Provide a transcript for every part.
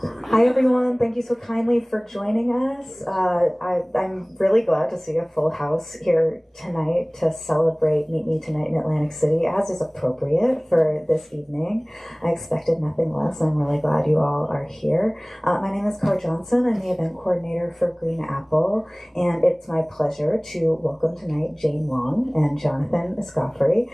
Hi, everyone. Thank you so kindly for joining us. Uh, I, am really glad to see a full house here tonight to celebrate Meet Me Tonight in Atlantic City, as is appropriate for this evening. I expected nothing less. I'm really glad you all are here. Uh, my name is Car Johnson. I'm the event coordinator for Green Apple, and it's my pleasure to welcome tonight Jane Wong and Jonathan Escoffery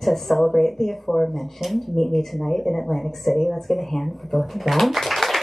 to celebrate the aforementioned Meet Me Tonight in Atlantic City. Let's give a hand for both of them.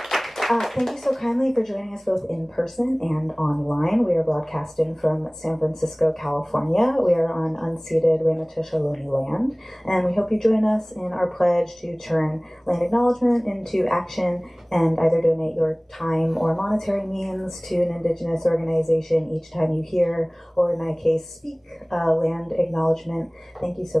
Uh, thank you so kindly for joining us both in person and online. We are broadcasting from San Francisco, California. We are on unceded Ramaytush Ohlone land, and we hope you join us in our pledge to turn land acknowledgement into action and either donate your time or monetary means to an Indigenous organization each time you hear, or in my case, speak uh, land acknowledgement. Thank you so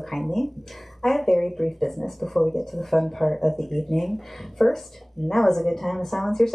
kindly. I have very brief business before we get to the fun part of the evening. First, now is a good time to silence your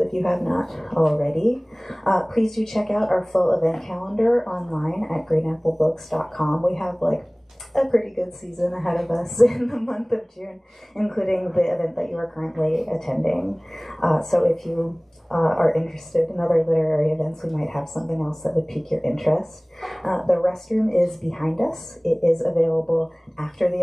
if you have not already. Uh, please do check out our full event calendar online at greenapplebooks.com. We have like a pretty good season ahead of us in the month of June, including the event that you are currently attending. Uh, so if you uh, are interested in other literary events, we might have something else that would pique your interest. Uh, the restroom is behind us. It is available after the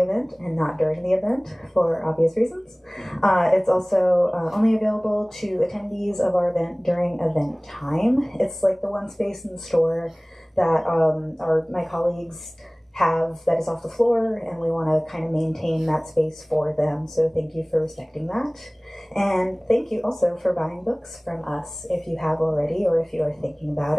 event and not during the event for obvious reasons. Uh, it's also uh, only available to attendees of our event during event time. It's like the one space in the store that um, our my colleagues have that is off the floor, and we want to kind of maintain that space for them. So thank you for respecting that. And thank you also for buying books from us if you have already or if you are thinking about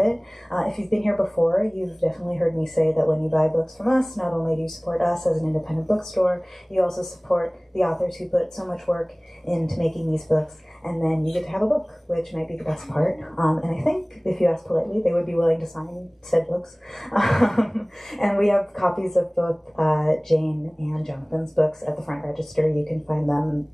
it. Uh, if you've been here before, you've definitely heard me say that when you buy books from us, not only do you support us as an independent bookstore, you also support the authors who put so much work into making these books and then you get to have a book, which might be the best part. Um, and I think, if you ask politely, they would be willing to sign said books. Um, and we have copies of both uh, Jane and Jonathan's books at the front register. You can find them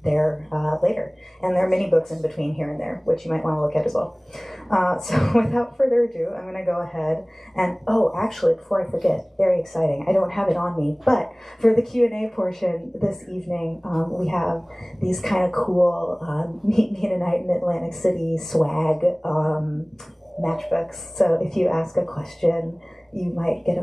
there uh, later. And there are many books in between here and there, which you might want to look at as well. Uh, so without further ado, I'm going to go ahead and, oh, actually, before I forget, very exciting. I don't have it on me, but for the Q&A portion this evening, um, we have these kind of cool um, meet tonight in Atlantic City swag um, matchbooks. So if you ask a question, you might get a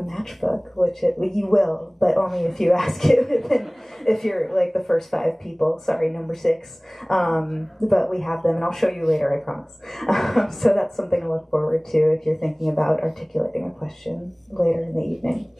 matchbook, which it, you will, but only if you ask it if you're like the first five people. Sorry, number six. Um, but we have them, and I'll show you later, I promise. Um, so that's something to look forward to if you're thinking about articulating a question later in the evening.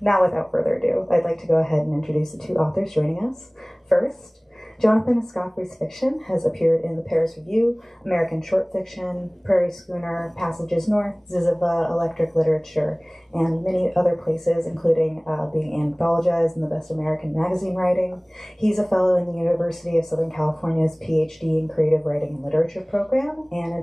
Now, without further ado, I'd like to go ahead and introduce the two authors joining us. First, Jonathan Escoffery's fiction has appeared in the Paris Review, American Short Fiction, Prairie Schooner, Passages North, Zyzzyva, Electric Literature, and many other places, including uh, being anthologized in the Best American Magazine Writing. He's a fellow in the University of Southern California's PhD in Creative Writing and Literature program, and in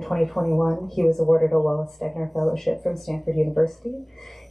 2021, he was awarded a Wallace Stegner Fellowship from Stanford University.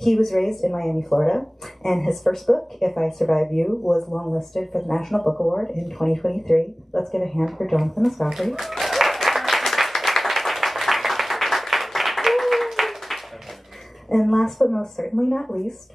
He was raised in Miami, Florida, and his first book, If I Survive You, was longlisted for the National Book Award in 2023. Let's give a hand for Jonathan Escoffery. And last but most certainly not least,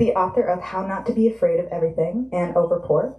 the author of How Not to Be Afraid of Everything and Overpour.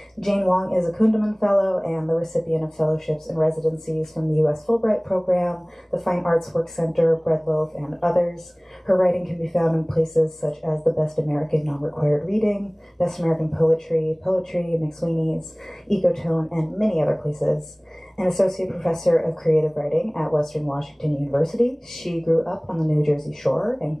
Jane Wong is a Kundiman Fellow and the recipient of fellowships and residencies from the U.S. Fulbright Program, the Fine Arts Work Center, Breadloaf, and others. Her writing can be found in places such as the Best American Non-Required Reading, Best American Poetry, Poetry, McSweeney's, Ecotone, and many other places. An associate professor of creative writing at Western Washington University, she grew up on the New Jersey shore and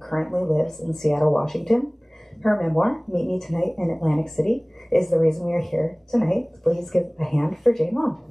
currently lives in Seattle, Washington. Her memoir, Meet Me Tonight in Atlantic City, is the reason we are here tonight. Please give a hand for Jane Wong.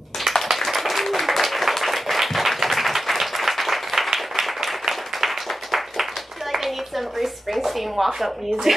Springsteen walk up music.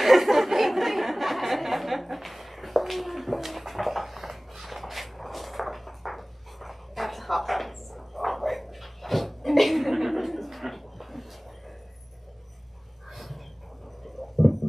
That's hot dogs.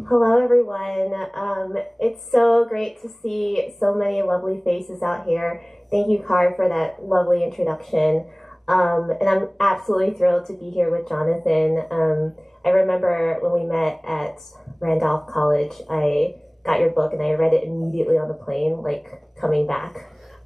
Hello, everyone. Um, it's so great to see so many lovely faces out here. Thank you, Car, for that lovely introduction. Um, and I'm absolutely thrilled to be here with Jonathan. Um, I remember when we met at Randolph College, I got your book and I read it immediately on the plane, like coming back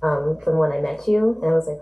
um, from when I met you, and I was like,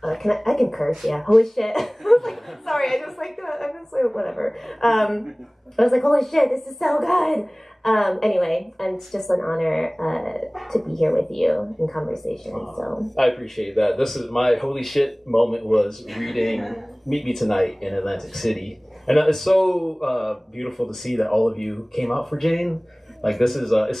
uh, can I, I can curse, yeah. Holy shit. I was like, sorry, I just like, uh, I'm just like, whatever. Um, I was like, holy shit, this is so good. Um, anyway, and it's just an honor uh, to be here with you in conversation. So I appreciate that. This is my holy shit moment was reading Meet Me Tonight in Atlantic City. And it's so uh, beautiful to see that all of you came out for Jane. Like this is uh, it's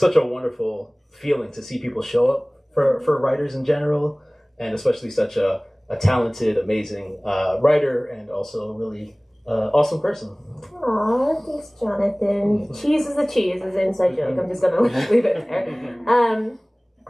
such a wonderful feeling to see people show up for, for writers in general, and especially such a, a talented, amazing uh, writer and also really uh, awesome person. Aw, thanks, Jonathan. cheese is a cheese is an inside joke. I'm just gonna leave it there. Um,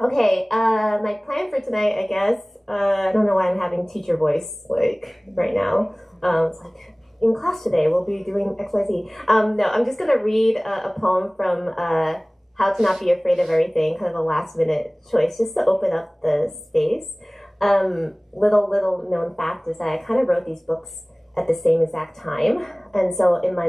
okay, uh, my plan for tonight, I guess. Uh, I don't know why I'm having teacher voice like right now. Um, it's like in class today we'll be doing X Y Z. Um, no, I'm just gonna read a, a poem from uh, How to Not Be Afraid of Everything, kind of a last minute choice, just to open up the space. Um, little little known fact is that I kind of wrote these books at the same exact time. And so in my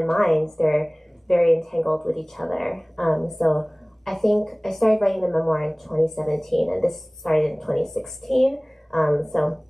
mind, they're very entangled with each other. Um, so I think I started writing the memoir in 2017, and this started in 2016. Um, so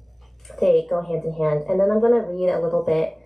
they go hand in hand. And then I'm going to read a little bit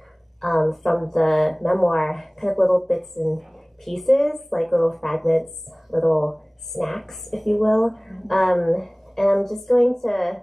um, from the memoir, kind of little bits and pieces, like little fragments, little snacks, if you will. Um, and I'm just going to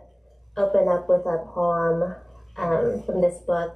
open up with a poem um, from this book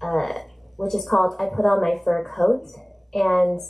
uh, which is called I Put On My Fur Coat. And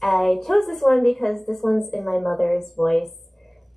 I chose this one because this one's in my mother's voice.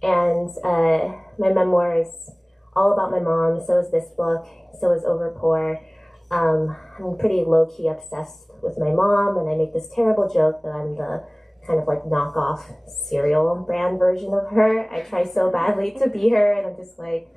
And uh, my memoir is all about my mom. So is this book. So is Overpour. Um, I'm pretty low key obsessed with my mom, and I make this terrible joke that I'm the kind of like knockoff cereal brand version of her. I try so badly to be her, and I'm just like,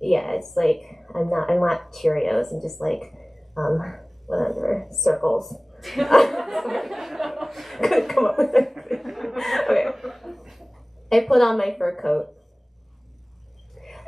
yeah, it's like I'm not, I'm not Cheerios. I'm just like um, whatever, circles. Couldn't come up with anything. okay. I put on my fur coat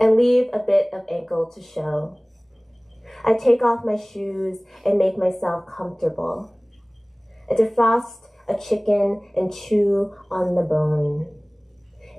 and leave a bit of ankle to show. I take off my shoes and make myself comfortable. I defrost a chicken and chew on the bone.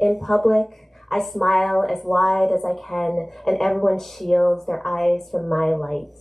In public, I smile as wide as I can, and everyone shields their eyes from my light.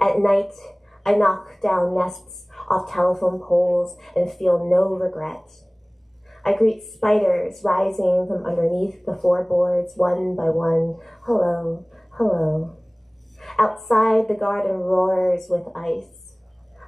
At night, I knock down nests off telephone poles and feel no regret. I greet spiders rising from underneath the floorboards one by one. Hello, hello. Outside, the garden roars with ice.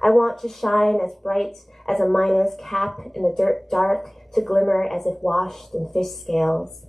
I want to shine as bright as a miner's cap in the dirt dark to glimmer as if washed in fish scales.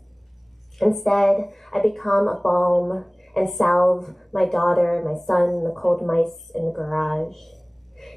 Instead, I become a balm and salve my daughter, my son, the cold mice in the garage.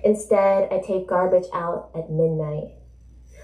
Instead, I take garbage out at midnight.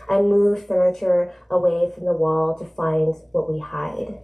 I move furniture away from the wall to find what we hide.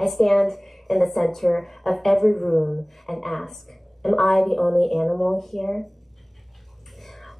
I stand in the center of every room and ask, Am I the only animal here?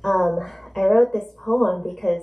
Um, I wrote this poem because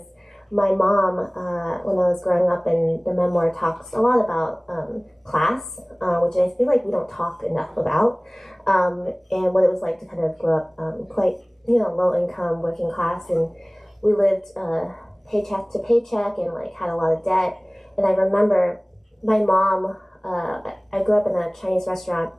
my mom, uh, when I was growing up, and the memoir talks a lot about um, class, uh, which I feel like we don't talk enough about, um, and what it was like to kind of grow up um, quite, you know, low income, working class, and we lived uh, paycheck to paycheck and like had a lot of debt. And I remember my mom. Uh, I grew up in a Chinese restaurant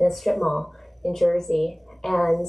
in a strip mall in Jersey, and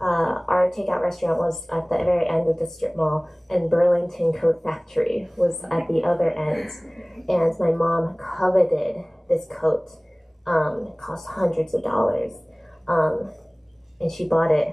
uh, our takeout restaurant was at the very end of the strip mall, and Burlington Coat Factory was at the other end. And my mom coveted this coat. Um, it cost hundreds of dollars. Um, and she bought it,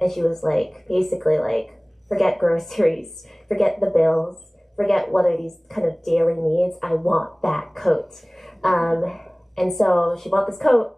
and she was like, basically, like, forget groceries, forget the bills, forget what are these kind of daily needs. I want that coat. Um, and so she bought this coat,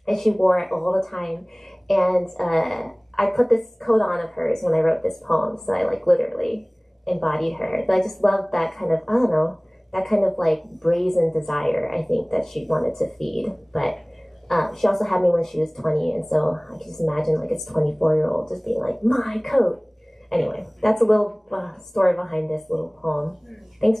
and she wore it all the time. And uh, I put this coat on of hers when I wrote this poem, so I like literally embodied her. But I just love that kind of I don't know that kind of like brazen desire. I think that she wanted to feed, but. Um, she also had me when she was 20, and so I can just imagine like it's 24 year old just being like, my coat. Anyway, that's a little uh, story behind this little poem. Thanks,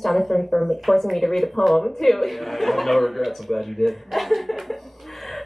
Jonathan, for forcing me to read a poem, too. yeah, no regrets. I'm glad you did.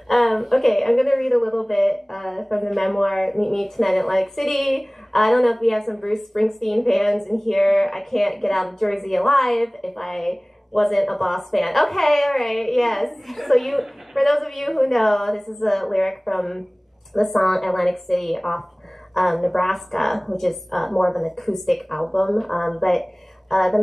Um, okay, I'm going to read a little bit uh, from the memoir Meet Me Tonight in Atlantic City. I don't know if we have some Bruce Springsteen fans in here. I can't get out of Jersey alive if I wasn't a boss fan. Okay, all right, yes. So you, for those of you who know, this is a lyric from the song Atlantic City off um, Nebraska, which is uh, more of an acoustic album. Um, but uh, the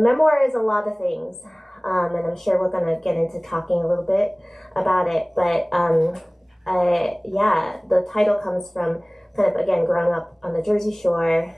memoir is a lot of things, um, and I'm sure we're gonna get into talking a little bit about it. But um, uh, yeah, the title comes from kind of again growing up on the Jersey Shore,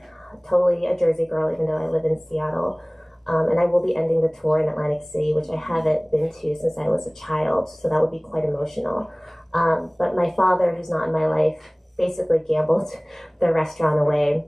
totally a Jersey girl, even though I live in Seattle. Um, and I will be ending the tour in Atlantic City, which I haven't been to since I was a child, so that would be quite emotional. Um, but my father, who's not in my life, basically gambled the restaurant away,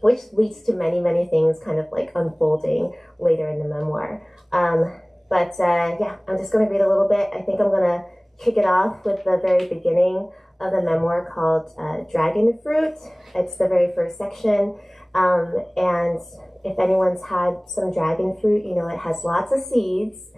which leads to many, many things kind of like unfolding later in the memoir. Um, but uh, yeah, I'm just going to read a little bit. I think I'm going to kick it off with the very beginning of the memoir called uh, Dragon Fruit. It's the very first section. Um, and if anyone's had some dragon fruit, you know it has lots of seeds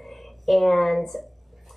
and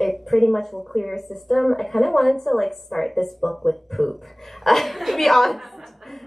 it pretty much will clear your system. I kind of wanted to like start this book with poop, uh, to be honest.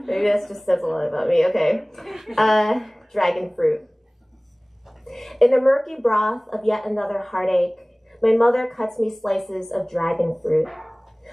Maybe that just says a lot about me. Okay. Uh, dragon fruit. In the murky broth of yet another heartache, my mother cuts me slices of dragon fruit.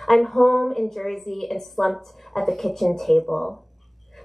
I'm home in Jersey and slumped at the kitchen table.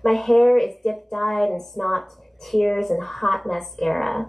My hair is dip dyed in snot, tears, and hot mascara.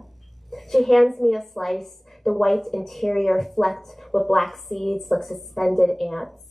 She hands me a slice, the white interior flecked with black seeds like suspended ants.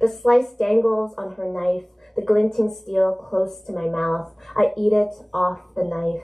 The slice dangles on her knife, the glinting steel close to my mouth. I eat it off the knife.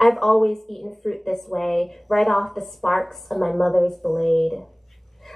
I've always eaten fruit this way, right off the sparks of my mother's blade.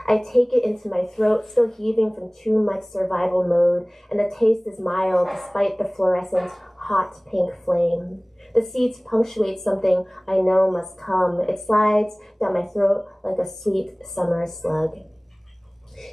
I take it into my throat, still heaving from too much survival mode, and the taste is mild despite the fluorescent, hot pink flame. The seeds punctuate something I know must come. It slides down my throat like a sweet summer slug.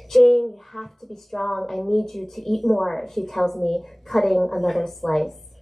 Jane, you have to be strong. I need you to eat more, she tells me, cutting another slice.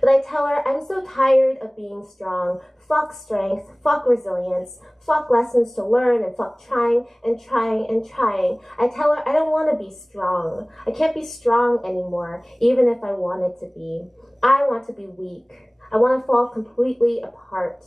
But I tell her I'm so tired of being strong. Fuck strength, fuck resilience, fuck lessons to learn, and fuck trying and trying and trying. I tell her I don't want to be strong. I can't be strong anymore, even if I wanted to be. I want to be weak. I want to fall completely apart.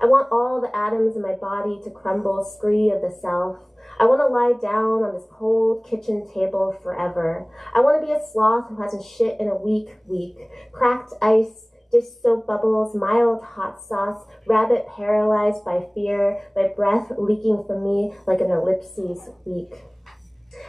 I want all the atoms in my body to crumble, scree of the self. I want to lie down on this cold kitchen table forever. I want to be a sloth who hasn't shit in a week, week. Cracked ice, dish soap bubbles, mild hot sauce, rabbit paralyzed by fear, my breath leaking from me like an ellipses week.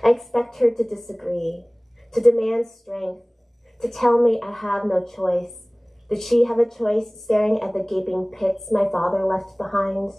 I expect her to disagree, to demand strength, to tell me I have no choice. Did she have a choice staring at the gaping pits my father left behind?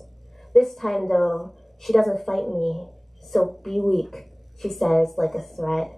This time, though, she doesn't fight me. So be weak, she says like a threat.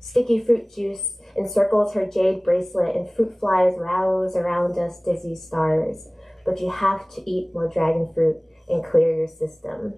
Sticky fruit juice encircles her jade bracelet, and fruit flies rouse around us dizzy stars. But you have to eat more dragon fruit and clear your system.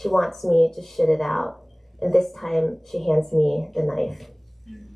She wants me to shit it out, and this time she hands me the knife.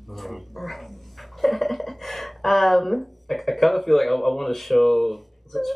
um, I, I kind of feel like I, I want to show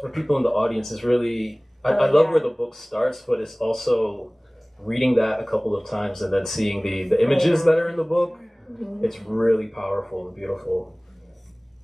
for people in the audience is really I, Oh, I love yeah. where the book starts, but it's also reading that a couple of times and then seeing the the images that are in the book. It's really powerful and beautiful,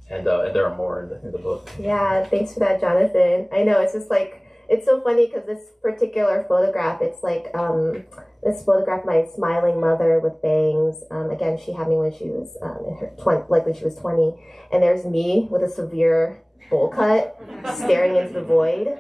and uh, and there are more in the, in the book. Yeah, thanks for that, Jonathan. I know it's just like it's so funny because this particular photograph, it's like um, this photograph my smiling mother with bangs. Um, again, she had me when she was um, in her twenty, like when she was twenty, and there's me with a severe bowl cut, staring into the void.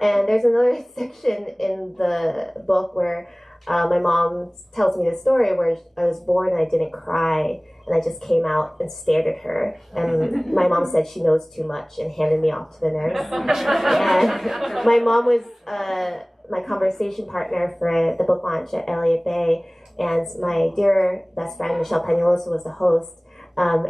And there's another section in the book where uh, my mom tells me the story where I was born and I didn't cry and I just came out and stared at her. And my mom said she knows too much and handed me off to the nurse. And my mom was uh, my conversation partner for the book launch at Elliott Bay, and my dear best friend Michelle Peñaloza was the host. Um,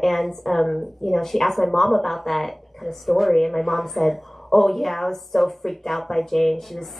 and um, you know, she asked my mom about that kind of story, and my mom said, "Oh yeah, I was so freaked out by Jane. She was,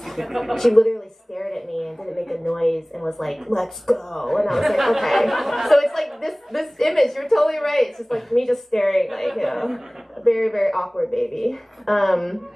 she literally stared at me and didn't make a noise and was like, let's go.' And I was like, okay. So it's like this this image. You're totally right. It's just like me just staring, like you know, a very very awkward baby. Um,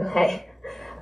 okay,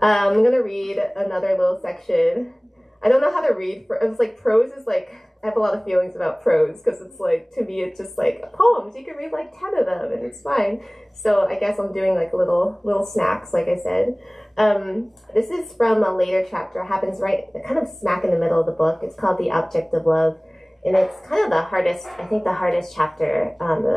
um, I'm gonna read another little section. I don't know how to read. For, it was like prose is like I have a lot of feelings about prose because it's like to me it's just like poems. You can read like ten of them and it's fine. So I guess I'm doing like little little snacks, like I said. Um, this is from a later chapter. It happens right kind of smack in the middle of the book. It's called The Object of Love, and it's kind of the hardest. I think the hardest chapter um, that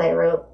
I wrote.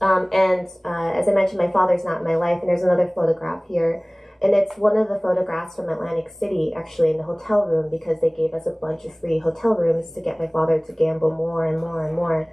Um, and uh, as I mentioned, my father's not in my life, and there's another photograph here and it's one of the photographs from Atlantic City, actually, in the hotel room, because they gave us a bunch of free hotel rooms to get my father to gamble more and more and more.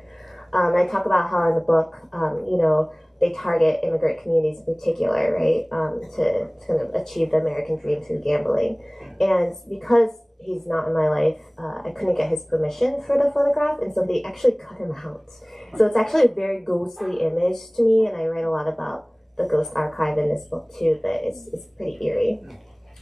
Um, I talk about how in the book, um, you know, they target immigrant communities in particular, right, um, to, to kind of achieve the American dream through gambling. And because he's not in my life, uh, I couldn't get his permission for the photograph, and so they actually cut him out. So it's actually a very ghostly image to me, and I write a lot about the ghost archive in this book too, but it's, it's pretty eerie.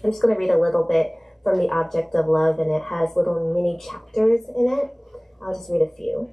I'm just going to read a little bit from The Object of Love, and it has little mini chapters in it. I'll just read a few.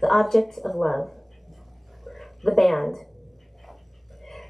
The Object of Love. The Band.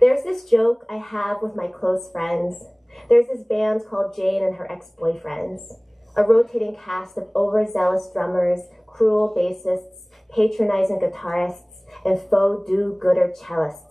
There's this joke I have with my close friends. There's this band called Jane and her ex boyfriends, a rotating cast of overzealous drummers, cruel bassists, patronizing guitarists, and faux do gooder cellists.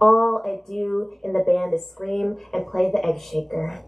All I do in the band is scream and play the egg shaker.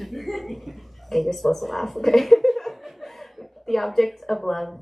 okay, you're supposed to laugh, okay? the object of love.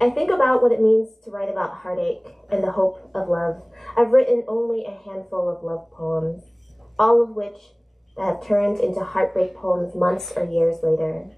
I think about what it means to write about heartache and the hope of love. I've written only a handful of love poems, all of which have turned into heartbreak poems months or years later.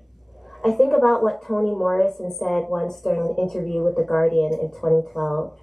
I think about what Toni Morrison said once during an interview with The Guardian in 2012.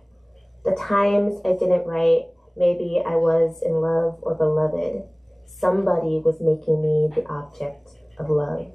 The times I didn't write, maybe I was in love or beloved. Somebody was making me the object of love.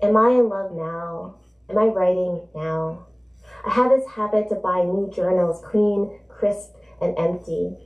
Am I in love now? Am I writing now? I have this habit to buy new journals, clean, crisp, and empty,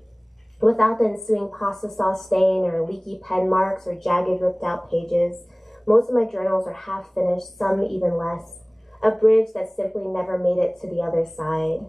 without the ensuing pasta sauce stain or leaky pen marks or jagged ripped out pages. Most of my journals are half finished, some even less. A bridge that simply never made it to the other side.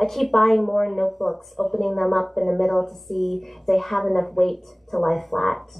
I keep buying more notebooks, opening them up in the middle to see if they have enough weight to lie flat.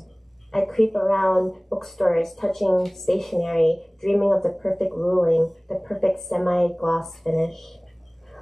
I creep around bookstores, touching stationery, dreaming of the perfect ruling, the perfect semi-gloss finish.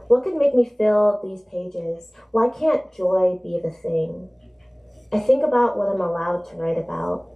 What could make me fill these pages? Why can't joy be the thing? I think about what I'm allowed to write about.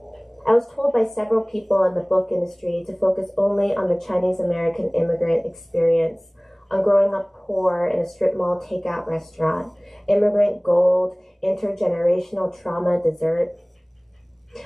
I was told by several people in the book industry to focus only on the Chinese American immigrant experience, on growing up poor in a strip mall takeout restaurant, immigrant gold, intergenerational trauma dessert.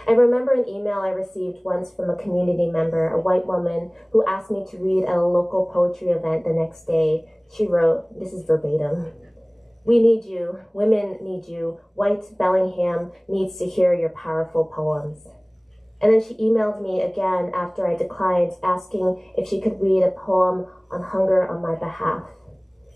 I remember an email I received once from a community member, a white woman, who asked me to read at a local poetry event the next day. She wrote, this is verbatim. We need you. Women need you. White Bellingham needs to hear your powerful poems. And then she emailed me again after I declined, asking if she could read a poem on hunger on my behalf.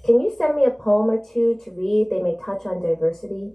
Can you send me a poem or two to read? They may touch on diversity.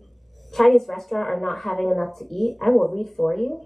Chinese restaurant are not having enough to eat. I will read for you.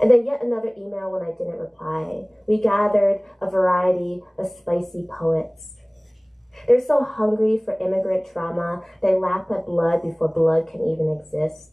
And then yet another email when I didn't reply. We gathered a variety of spicy poets. They're so hungry for immigrant trauma, they lap at blood before blood can even exist.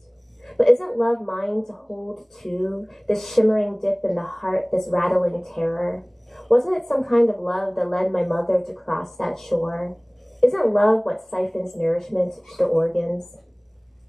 But isn't love mine to hold too? This shimmering dip in the heart, this rattling terror? Wasn't it some kind of love that led my mother to cross that shore? Isn't love what siphons nourishment to the organs?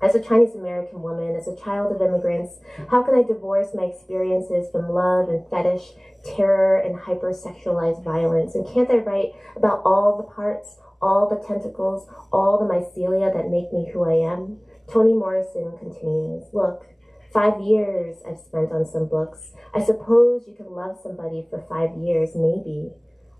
As a Chinese American woman, as a child of immigrants, how can I divorce my experiences from love and fetish, terror and hypersexualized violence? And can't I write about all the parts, all the tentacles, all the mycelia that make me who I am? Toni Morrison continues, Look, five years I've spent on some books. I suppose you can love somebody for five years, maybe.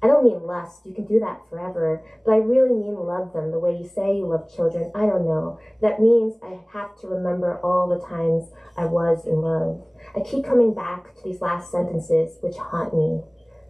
I don't mean lust, you can do that forever, but I really mean love them the way you say you love children. I don't know. That means I have to remember all the times I was in love. I keep coming back to these last sentences which haunt me.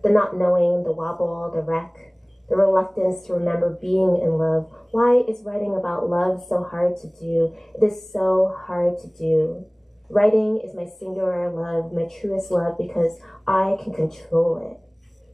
The not knowing, the wobble, the wreck, the reluctance to remember being in love. Why is writing about love so hard to do? It is so hard to do. Writing is my singular love, my truest love, because I can control it.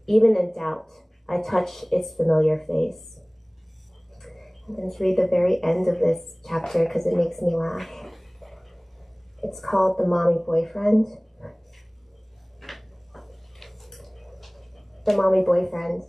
Even in doubt, I touch its familiar face. I'm going to read the very end of this chapter because it makes me laugh. It's called The Mommy Boyfriend. the mommy boyfriend.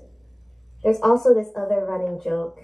There's also this other running joke.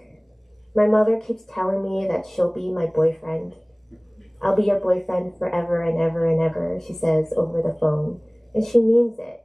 My mother keeps telling me that she'll be my boyfriend. I'll be your boyfriend forever and ever and ever, she says over the phone. And she means it.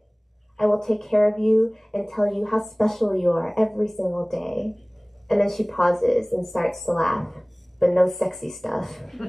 I will take care of you and tell you how special you are every single day. And then she pauses and starts to laugh, but no sexy stuff. um,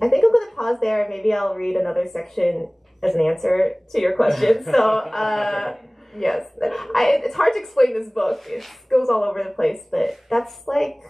I think I'm going to pause there. And maybe I'll read another section as an answer to your question. So, uh, yes, I, it's hard to explain this book. It goes all over the place, but that's like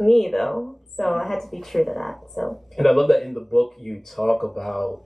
me, though. So I had to be true to that. So, and I love that in the book you talk about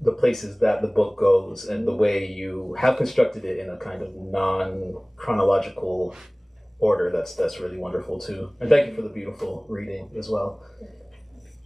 the places that the book goes and the way you have constructed it in a kind of non chronological order. That's that's really wonderful too. And thank you for the beautiful reading as well.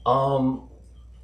Um,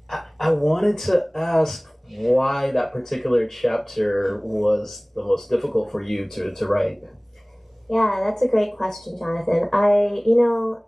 I, I wanted to ask why that particular chapter was the most difficult for you to, to write. Yeah, that's a great question, Jonathan. I, you know,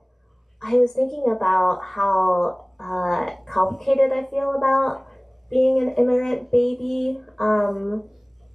I was thinking about how uh, complicated I feel about being an immigrant baby. Um,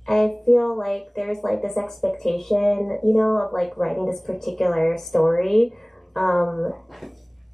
I feel like there's like this expectation, you know, of like writing this particular story. Um,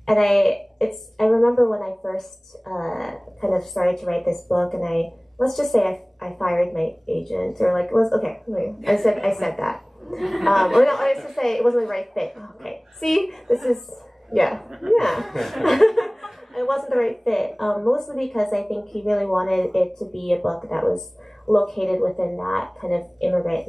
and I, it's, I remember when I first uh, kind of started to write this book, and I, let's just say I, I fired my agent, or like, let's, okay, I said, I said that. Um, or no, I was to say it wasn't the right fit. Okay, see, this is, yeah, yeah. it wasn't the right fit. Um, mostly because I think he really wanted it to be a book that was located within that kind of immigrant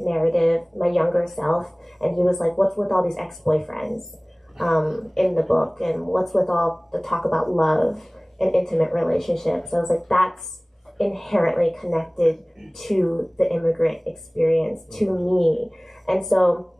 narrative, my younger self. And he was like, what's with all these ex boyfriends um, in the book? And what's with all the talk about love and intimate relationships? I was like, that's inherently connected to the immigrant experience, to me. And so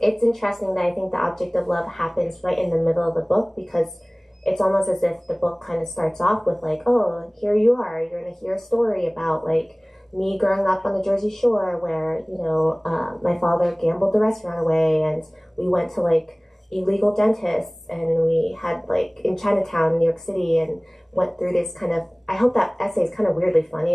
it's interesting that I think the object of love happens right in the middle of the book because it's almost as if the book kind of starts off with like, oh, here you are. You're gonna hear a story about like me growing up on the Jersey Shore, where you know uh, my father gambled the restaurant away, and we went to like illegal dentists, and we had like in Chinatown, New York City, and went through this kind of. I hope that essay is kind of weirdly funny.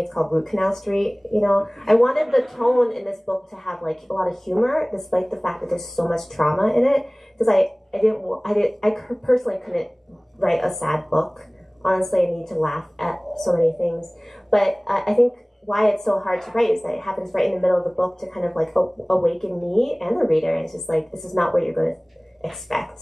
It's called Root Canal Street. You know, I wanted the tone in this book to have like a lot of humor, despite the fact that there's so much trauma in it. Because I, I didn't, I did, I personally couldn't write a sad book. Honestly, I need to laugh at so many things. But uh, I think why it's so hard to write is that it happens right in the middle of the book to kind of like awaken me and the reader. And it's just like, this is not what you're going to expect.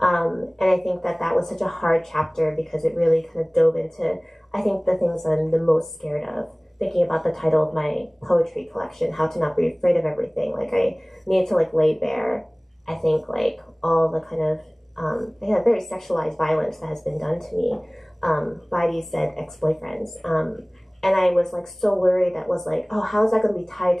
Um, and I think that that was such a hard chapter because it really kind of dove into, I think, the things I'm the most scared of. Thinking about the title of my poetry collection, How to Not Be Afraid of Everything. Like, I needed to like lay bare, I think, like all the kind of um, yeah, very sexualized violence that has been done to me um, by these said ex-boyfriends. Um, and I was like so worried that was like, oh, how is that going to be tied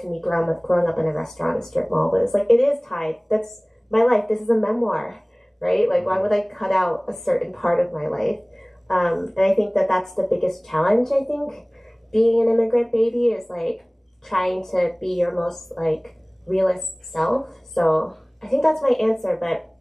to me growing up, growing up in a restaurant, strip mall? But it's like, it is tied. That's my life. This is a memoir, right? Like, why would I cut out a certain part of my life? Um, and I think that that's the biggest challenge, I think, being an immigrant baby is like trying to be your most like realist self. So I think that's my answer, but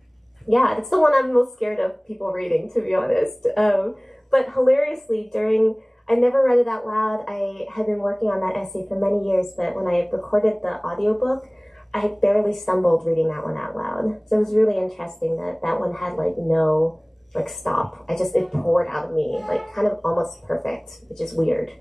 yeah, it's the one I'm most scared of people reading, to be honest. Um, but hilariously, during I never read it out loud. I had been working on that essay for many years, but when I recorded the audiobook, I barely stumbled reading that one out loud. So it was really interesting that that one had like no like stop. I just it poured out of me, like kind of almost perfect, which is weird,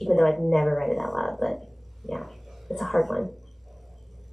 even though I've never read it out loud. But yeah, it's a hard one.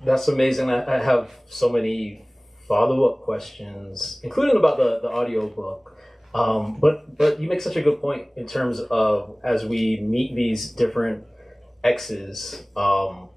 That's amazing. I have so many follow up questions, including about the, the audio book. Um, but but you make such a good point in terms of as we meet these different X's, um,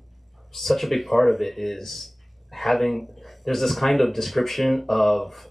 such a big part of it is having there's this kind of description of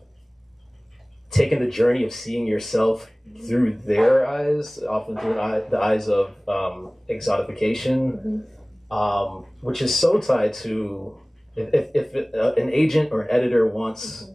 taking the journey of seeing yourself through their eyes, often through the eyes of um, exotification, mm-hmm. um, which is so tied to if, if, if uh, an agent or an editor wants mm-hmm.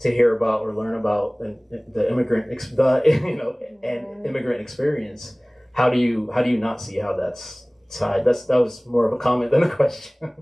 to hear about or learn about the immigrant the you know and mm-hmm. immigrant experience how do you how do you not see how that's tied that's that was more of a comment than a question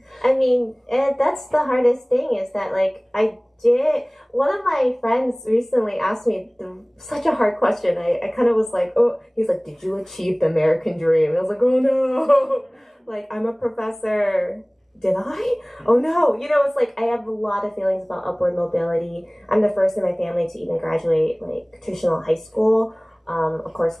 i mean that's the hardest thing is that like i did. One of my friends recently asked me the, such a hard question. I, I kind of was like, oh, he's like, did you achieve the American dream? And I was like, oh no. like, I'm a professor. Did I? Oh no. You know, it's like I have a lot of feelings about upward mobility. I'm the first in my family to even graduate like traditional high school. Um, of course,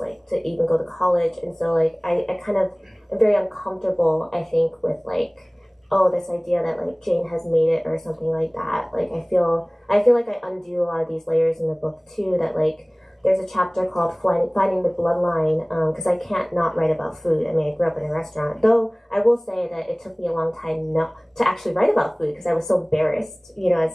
like to even go to college. And so, like, I, I kind of very uncomfortable, I think, with like oh this idea that like jane has made it or something like that. Like i feel i feel like i undo a lot of these layers in the book too that like there's a chapter called finding the bloodline because um, i can't not write about food. I mean i grew up in a restaurant. Though i will say that it took me a long time not to actually write about food because i was so embarrassed you know as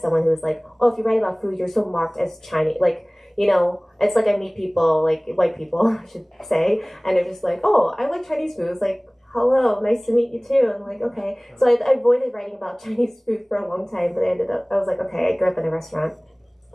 someone who was like oh if you write about food you're so marked as chinese like you know, it's like I meet people, like white people, I should say, and they're just like, oh, I like Chinese food. It's like, hello, nice to meet you too. I'm like, okay. So I, I, avoided writing about Chinese food for a long time, but I ended up, I was like, okay, I grew up in a restaurant.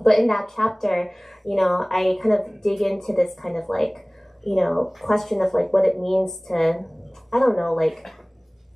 But in that chapter, you know, I kind of dig into this kind of like, you know, question of like what it means to, I don't know, like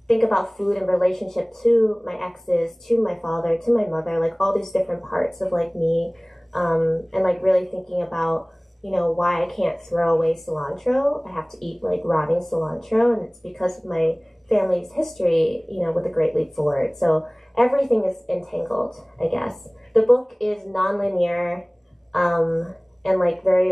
think about food in relationship to my exes, to my father, to my mother, like all these different parts of like me. Um, and like really thinking about you know, why I can't throw away cilantro. I have to eat like rotting cilantro, and it's because of my family's history, you know, with the Great Leap Forward. So everything is entangled, I guess. The book is nonlinear um, and like very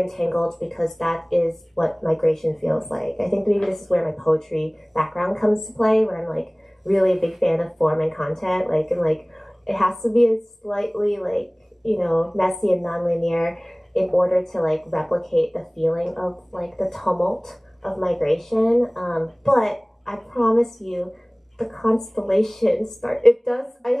entangled because that is what migration feels like. I think maybe this is where my poetry background comes to play, where I'm like really a big fan of form and content. Like, and like, it has to be a slightly like, you know, messy and nonlinear in order to like replicate the feeling of like the tumult of migration. Um, but I promise you, the constellations start. It does. I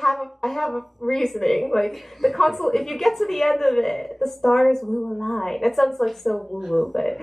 have a. I have a reasoning. Like the constel. If you get to the end of it, the stars will align. That sounds like so woo woo, but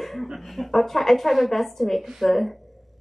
I'll try. I try my best to make the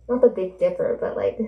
not the Big Dipper, but like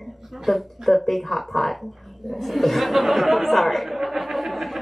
the the big hot pot. I'm sorry.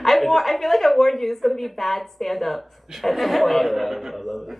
I war- I feel like I warned you. It's going to be bad stand up at some point. I love it.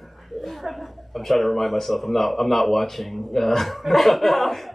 I'm trying to remind myself I'm not I'm not watching uh,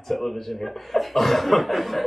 television here.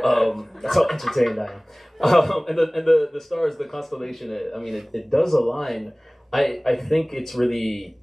um, that's how entertained I am. Um, and the and the, the stars, the constellation. It, I mean, it, it does align. I I think it's really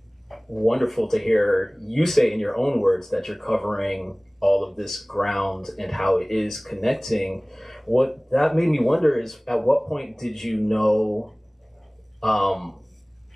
wonderful to hear you say in your own words that you're covering all of this ground and how it is connecting what that made me wonder is at what point did you know um,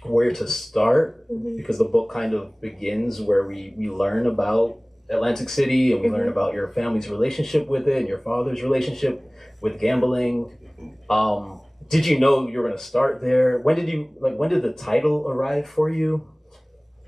where to start? Mm-hmm. Because the book kind of begins where we, we learn about Atlantic City and we mm-hmm. learn about your family's relationship with it and your father's relationship with gambling. Um, did you know you were going to start there? When did you like? When did the title arrive for you?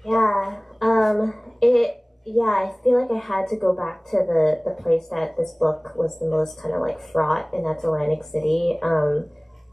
Yeah, um, it yeah, I feel like I had to go back to the the place that this book was the most kind of like fraught, and that's Atlantic City. Um,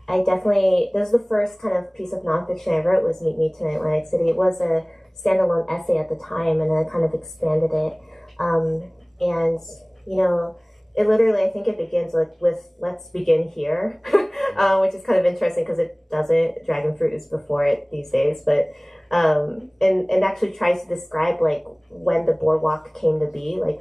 I definitely this was the first kind of piece of nonfiction I wrote was Meet Me Tonight Atlantic City. It was a standalone essay at the time, and I kind of expanded it. Um, and you know, it literally I think it begins like with "Let's begin here," uh, which is kind of interesting because it doesn't. Dragon fruit is before it these days, but um, and and actually tries to describe like when the boardwalk came to be, like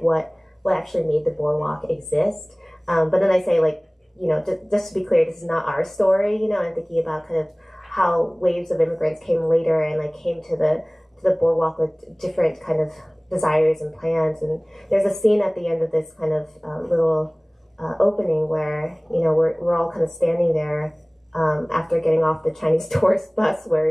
what what actually made the boardwalk exist. Um, but then I say like you know just, just to be clear, this is not our story. You know, I'm thinking about kind of how waves of immigrants came later and like came to the to the boardwalk with different kind of desires and plans. And there's a scene at the end of this kind of uh, little uh, opening where you know we're we're all kind of standing there um, after getting off the Chinese tourist bus, where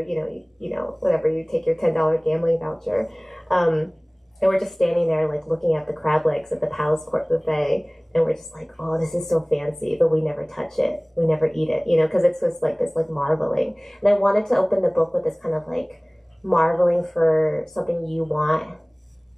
you know, you, you know, whatever you take your ten dollar gambling voucher, um, and we're just standing there like looking at the crab legs at the Palace Court buffet, and we're just like, oh, this is so fancy, but we never touch it, we never eat it, you know, because it's just like this like marveling. And I wanted to open the book with this kind of like marveling for something you want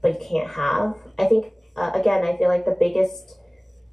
but you can't have. I think uh, again, I feel like the biggest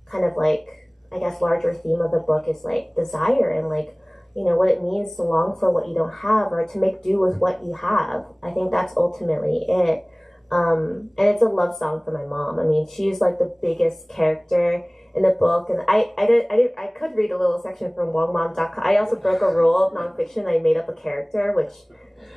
kind of like I guess larger theme of the book is like desire and like you know what it means to long for what you don't have or to make do with what you have. I think that's ultimately it. Um, and it's a love song for my mom. I mean she's like the biggest character in the book. And i i did i did i could read a little section from wongmom.com i also broke a rule of nonfiction. I made up a character which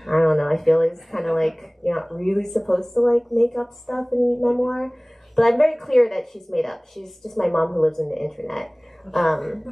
i don't know i feel is kind of like you're not really supposed to like make up stuff in memoir but i'm very clear that she's made up. She's just my mom who lives in the internet um,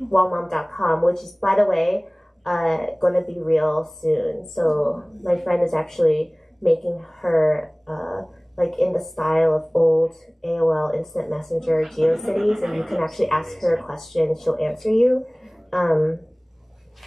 wongmom.com, which is, by the way, uh, going to be real soon. So my friend is actually making her uh, like in the style of old AOL Instant Messenger GeoCities, and you can actually ask her a question, she'll answer you. Um,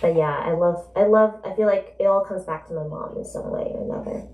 but yeah, I love, I love, I feel like it all comes back to my mom in some way or another.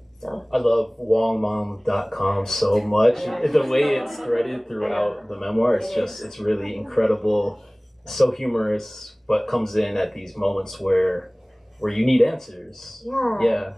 I love wongmom.com so much. The way it's threaded throughout the memoir, it's just, it's really incredible. So humorous, but comes in at these moments where, where you need answers. yeah, Yeah.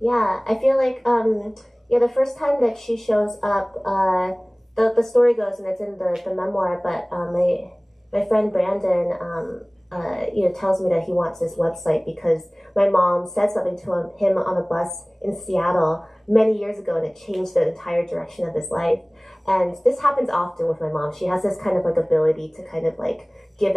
Yeah, I feel like um yeah, the first time that she shows up, uh the the story goes and it's in the, the memoir, but um my my friend Brandon um uh, you know, tells me that he wants this website because my mom said something to him, him on a bus in Seattle many years ago and it changed the entire direction of his life. And this happens often with my mom. She has this kind of like ability to kind of like give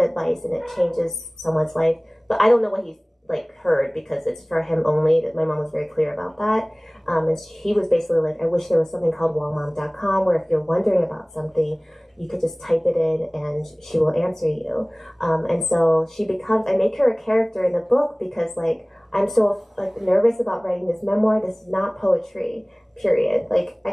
advice and it changes someone's life. But I don't know what he's like heard because it's for him only. That my mom was very clear about that. Um, and he was basically like, I wish there was something called wongmom.com where if you're wondering about something, you could just type it in and she will answer you. Um, and so she becomes, I make her a character in the book because like, I'm so like nervous about writing this memoir. This is not poetry, period. Like I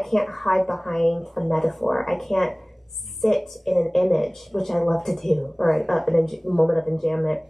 can't hide behind a metaphor. I can't sit in an image, which I love to do, or an, uh, enj- moment of enjambment.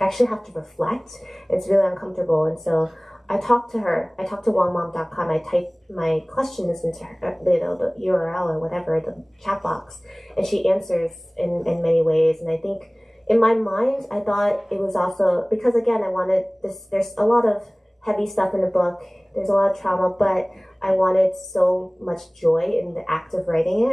I actually have to reflect. It's really uncomfortable, and so I talk to her. I talk to wongmom.com. I type my questions into her, you know, the URL or whatever, the chat box, and she answers in, in many ways. And I think in my mind, I thought it was also because again, I wanted this. There's a lot of heavy stuff in the book. There's a lot of trauma, but I wanted so much joy in the act of writing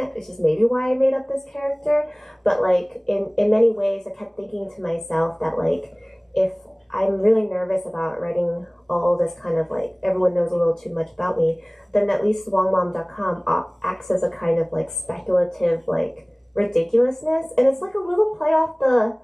it, which is maybe why I made up this character. But like in in many ways, I kept thinking to myself that like if I'm really nervous about writing all this kind of like everyone knows a little too much about me, then at least wongmom.com acts as a kind of like speculative like ridiculousness, and it's like a little play off the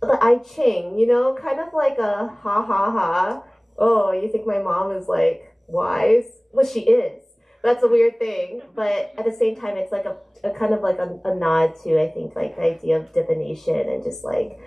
the I Ching, you know, kind of like a ha ha ha. Oh, you think my mom is like wise? Well, she is. That's a weird thing, but at the same time, it's like a, a kind of like a, a nod to I think like the idea of divination and just like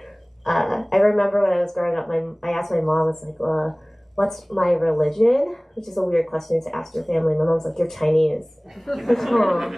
uh, I remember when I was growing up, my I asked my mom, it's like, uh, what's my religion? Which is a weird question to ask your family. My mom's like, you're Chinese. Like, huh.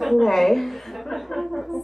Okay.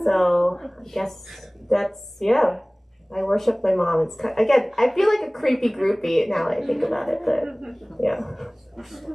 So I guess that's yeah. I worship my mom. It's kind again. I feel like a creepy groupie now that I think about it, but yeah.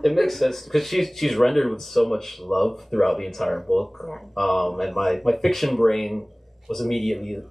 It makes sense because she's she's rendered with so much love throughout the entire book. Yeah. Um, and my my fiction brain was immediately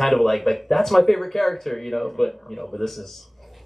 kind of like like that's my favorite character, you know. But you know, but this is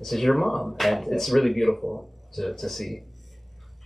this is your mom, and it's really beautiful to to see.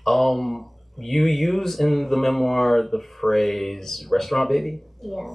Um, you use in the memoir the phrase "restaurant baby," Yeah.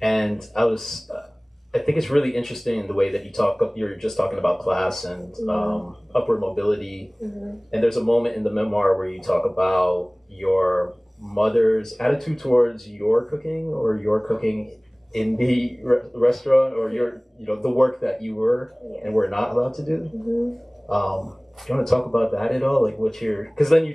and I was. Uh, I think it's really interesting in the way that you talk. You're just talking about class and um, upward mobility, hmm and there's a moment in the memoir where you talk about your mother's attitude towards your cooking or your cooking in the re- restaurant or your, you know, the work that you were Yeah. and were not allowed to do. hmm Um, do you want to talk about that at all? Like what your, because then you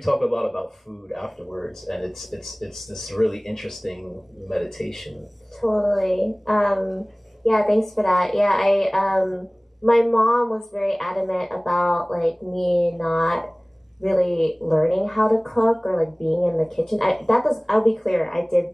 talk a lot about food afterwards, and it's it's it's this really interesting meditation. Totally. Um, yeah, thanks for that. Yeah, I um my mom was very adamant about like me not really learning how to cook or like being in the kitchen. I that does I'll be clear, I did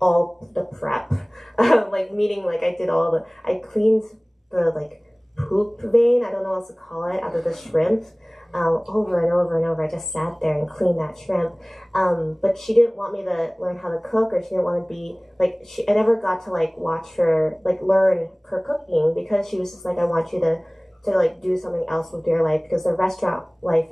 all the prep. like meaning like I did all the I cleaned the like poop vein, I don't know what to call it, out of the shrimp. Um, over and over and over. I just sat there and cleaned that shrimp. Um, but she didn't want me to learn how to cook, or she didn't want to be like. She, I never got to like watch her like learn her cooking because she was just like, I want you to to like do something else with your life because the restaurant life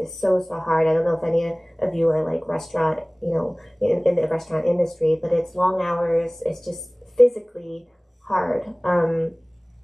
is so so hard. I don't know if any of you are like restaurant, you know, in, in the restaurant industry, but it's long hours. It's just physically hard. Um,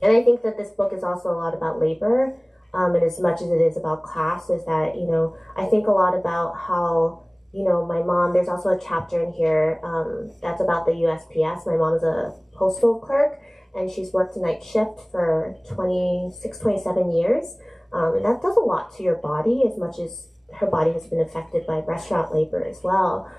and I think that this book is also a lot about labor. Um, and as much as it is about class, is that you know I think a lot about how you know, my mom, there's also a chapter in here um, that's about the USPS. My mom's a postal clerk and she's worked a night shift for 26, 27 years. Um, and that does a lot to your body as much as her body has been affected by restaurant labor as well.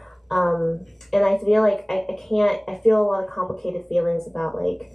Um, and I feel like I, I can't, I feel a lot of complicated feelings about like,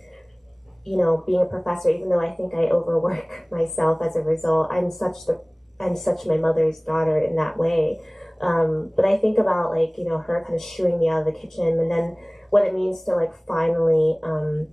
you know, being a professor, even though I think I overwork myself as a result, I'm such the I'm such my mother's daughter in that way. Um, but I think about like, you know, her kind of shooing me out of the kitchen and then what it means to like finally um,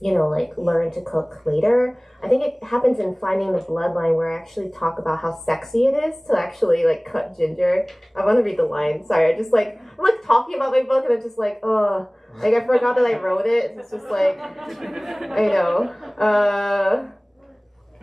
you know, like learn to cook later. I think it happens in Finding the Bloodline where I actually talk about how sexy it is to actually like cut ginger. I want to read the line. Sorry, I just like I'm like talking about my book and I'm just like, oh, like I forgot that I wrote it. It's just like I know. Uh,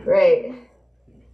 right.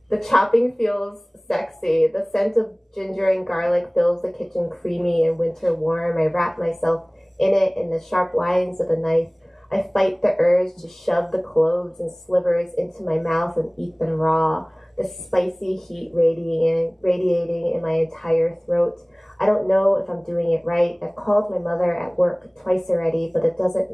The chopping feels sexy. The scent of ginger and garlic fills the kitchen creamy and winter warm. I wrap myself in it in the sharp lines of the knife I fight the urge to shove the cloves and slivers into my mouth and eat them raw, the spicy heat radiating, radiating in my entire throat. I don't know if I'm doing it right. I've called my mother at work twice already, but it doesn't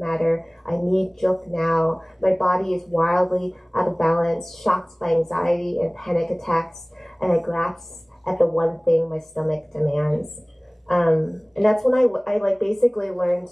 matter. I need Juk now. My body is wildly out of balance, shocked by anxiety and panic attacks, and I grasp at the one thing my stomach demands. Um, and that's when I, I like basically learned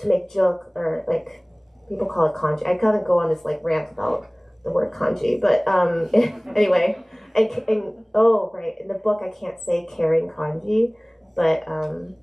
to make Juk or like people call it congee. I of go on this like rant about the word congee, but um, anyway, and, and oh right, in the book I can't say Karen congee, but um,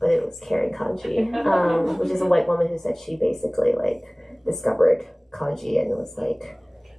but it was Karen congee, um, which is a white woman who said she basically like discovered congee and was like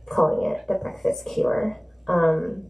calling it the breakfast cure. Um,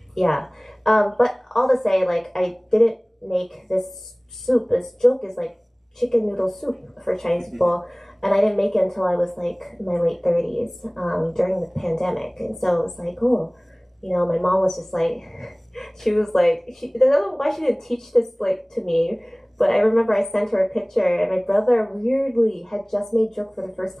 yeah, um, but all to say, like I didn't make this soup. This Juk is like chicken noodle soup for Chinese people and I didn't make it until I was like in my late 30s um, during the pandemic. And so it was like, oh, you know, my mom was just like, she was like, she, I don't know why she didn't teach this like to me, but I remember I sent her a picture, and my brother weirdly had just made Juk for the first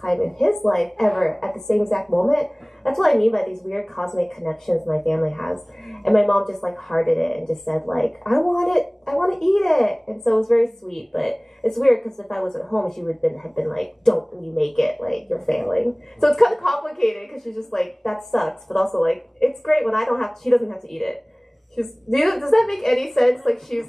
time in his life ever at the same exact moment. That's what I mean by these weird cosmic connections my family has. And my mom just like hearted it and just said like, I want it, I want to eat it. And so it was very sweet, but it's weird because if I was at home, she would been, have been like, don't you make it, like you're failing. So it's kind of complicated because she's just like, that sucks, but also like, it's great when I don't have, she doesn't have to eat it. She's, does that make any sense? Like she's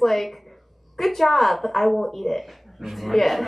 like, good job, but I won't eat it. Mm-hmm. Yeah.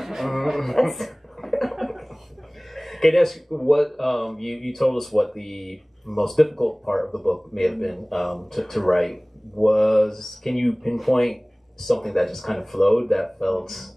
Can I ask what um, you you told us what the most difficult part of the book may have been um, to, to write was can you pinpoint something that just kind of flowed that felt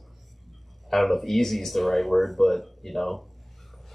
I don't know if easy is the right word but you know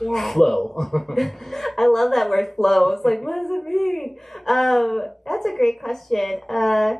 yeah. flow I love that word flow it's like what does it mean um, that's a great question uh,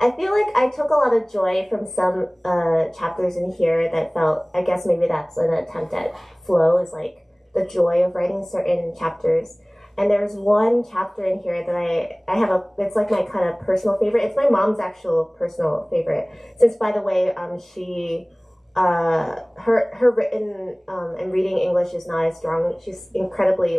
I feel like I took a lot of joy from some uh, chapters in here that felt, I guess maybe that's an attempt at flow, is like the joy of writing certain chapters. And there's one chapter in here that I, I have a, it's like my kind of personal favorite. It's my mom's actual personal favorite. Since, by the way, um, she, uh, her, her written um, and reading English is not as strong. She's incredibly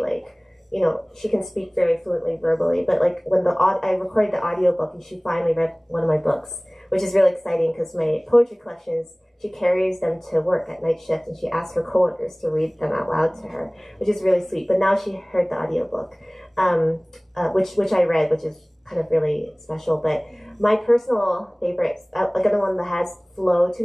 like, you know, she can speak very fluently verbally, but like when the I recorded the audiobook and she finally read one of my books, which is really exciting because my poetry collections, she carries them to work at night shift and she asks her coworkers to read them out loud to her, which is really sweet. But now she heard the audiobook, um, uh, which which I read, which is kind of really special. But my personal favorite, uh, like another one that has flow to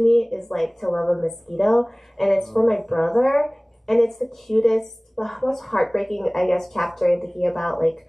me, is like To Love a Mosquito, and it's for my brother, and it's the cutest most heartbreaking, I guess, chapter in thinking about like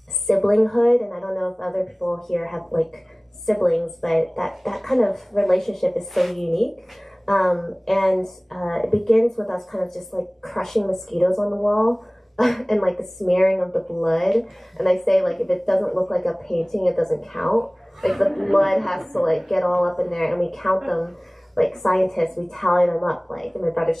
siblinghood. And I don't know if other people here have like siblings, but that, that kind of relationship is so unique. Um, and uh, it begins with us kind of just like crushing mosquitoes on the wall and like the smearing of the blood. And I say, like, if it doesn't look like a painting, it doesn't count. Like, the blood has to like get all up in there, and we count them like scientists, we tally them up, like, and my brother's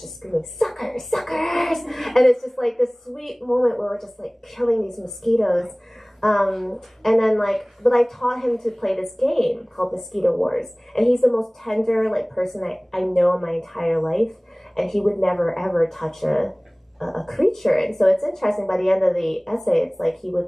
just screaming, suckers, suckers! And it's just like this sweet moment where we're just like killing these mosquitoes. Um, and then like, but I taught him to play this game called Mosquito Wars. And he's the most tender like person I, I know in my entire life. And he would never ever touch a, a, a creature. And so it's interesting by the end of the essay, it's like he would,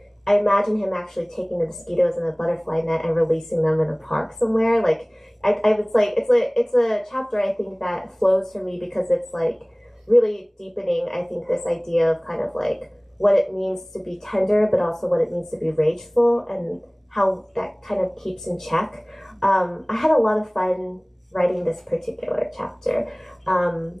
I imagine him actually taking the mosquitoes in a butterfly net and releasing them in a park somewhere. Like I, I it's like it's a it's a chapter I think that flows for me because it's like really deepening I think this idea of kind of like what it means to be tender but also what it means to be rageful and how that kind of keeps in check. Um, I had a lot of fun writing this particular chapter, um,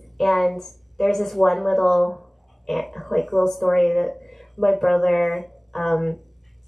and there's this one little eh, like little story that my brother um,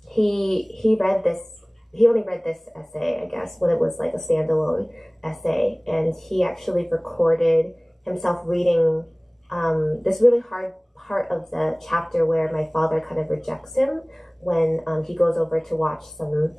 he he read this he only read this essay I guess when it was like a standalone essay. And he actually recorded himself reading um, this really hard part of the chapter where my father kind of rejects him when um, he goes over to watch some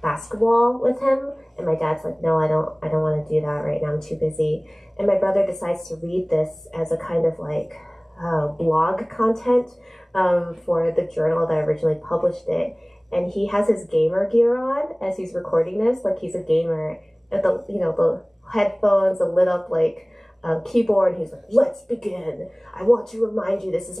basketball with him. And my dad's like no i don't i don't want to do that right now i'm too busy. And my brother decides to read this as a kind of like uh, blog content um, for the journal that originally published it and he has his gamer gear on as he's recording this. Like he's a gamer and the you know the headphones the lit up like um, keyboard. He's like let's begin. I want to remind you this is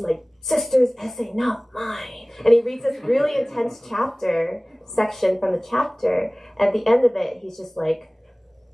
my sister's essay not mine. And he reads this really intense chapter section from the chapter. At the end of it he's just like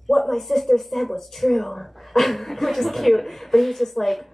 what my sister said was true. Which is cute. But he's just like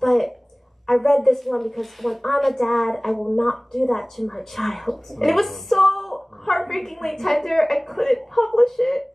but I read this one because when I'm a dad, I will not do that to my child. And it was so heartbreakingly tender, I couldn't publish it.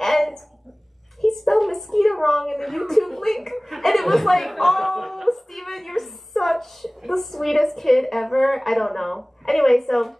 And he spelled mosquito wrong in the YouTube link. And it was like, oh, Steven, you're such the sweetest kid ever. I don't know. Anyway, so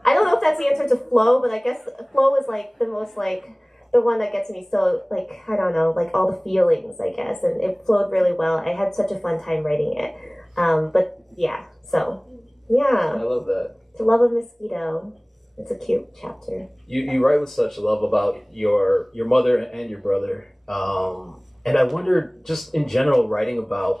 I don't know if that's the answer to flow, but I guess flow is like the most like the one that gets me so like I don't know like all the feelings I guess and it flowed really well. I had such a fun time writing it. Um, but yeah, so yeah. I love that. To love a mosquito. It's a cute chapter. You you write with such love about your your mother and your brother. Um, and I wonder just in general writing about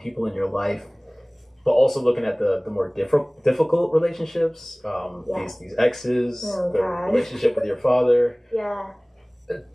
people in your life but also looking at the, the more diff- difficult relationships, um, Yeah. these these exes, Oh, the God. relationship with your father. Yeah.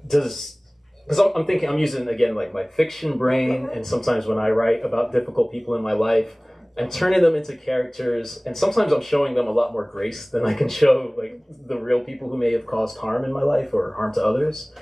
Does because I'm, I'm thinking i'm using again like my fiction brain and sometimes when i write about difficult people in my life i'm turning them into characters and sometimes i'm showing them a lot more grace than i can show like the real people who may have caused harm in my life or harm to others.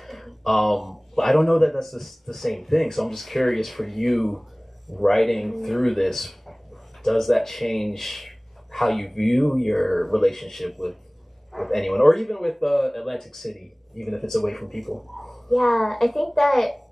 Um, but i don't know that that's the, the same thing so i'm just curious for you writing through this does that change how you view your relationship with with anyone or even with uh, atlantic city even if it's away from people Yeah, I think that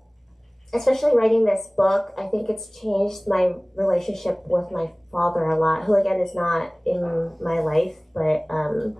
especially writing this book, I think it's changed my relationship with my father a lot, who again is not in my life, but um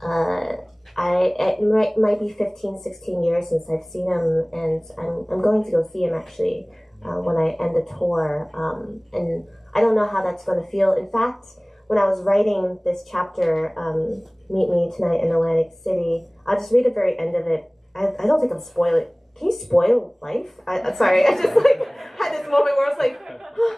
uh I it might, might be 15, 16 years since I've seen him and I'm I'm going to go see him actually uh, when I end the tour. Um and I don't know how that's going to feel. In fact, when I was writing this chapter, um, Meet Me Tonight in Atlantic City, I'll just read the very end of it I, I don't think I'm spoiling. Can you spoil life? I, I'm sorry. I just like had this moment where I was like, "Huh,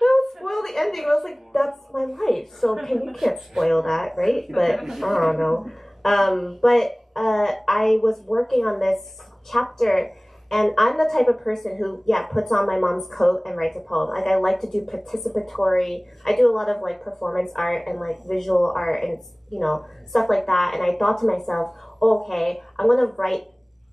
I don't spoil the ending. I was like, that's my life. So can you can't spoil that, right? But I don't know. Um, but uh, I was working on this chapter, and I'm the type of person who, yeah, puts on my mom's coat and writes a poem. Like I like to do participatory. I do a lot of like performance art and like visual art and you know stuff like that. And I thought to myself, okay, I'm gonna write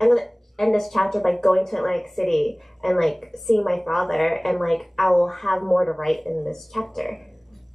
I'm gonna end this chapter by going to Atlantic City and like seeing my father and like I will have more to write in this chapter.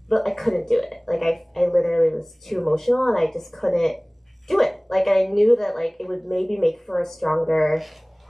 But I couldn't do it. Like I I literally was too emotional and I just couldn't do it. Like I knew that like it would maybe make for a stronger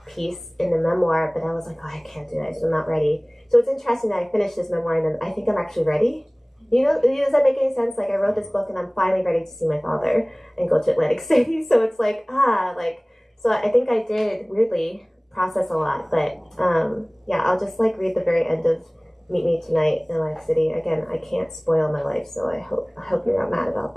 piece in the memoir, but I was like, oh, I can't do it. I'm not ready. So it's interesting that I finished this memoir and I think I'm actually ready. You know, does that make any sense? Like I wrote this book and I'm finally ready to see my father and go to Atlantic City. So it's like, ah, like so I think I did weirdly process a lot, but um, yeah, I'll just like read the very end of Meet Me Tonight in Atlantic City. Again, I can't spoil my life, so I hope I hope you're not mad about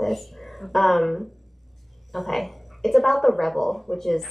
this. Um, okay, it's about the Revel, which is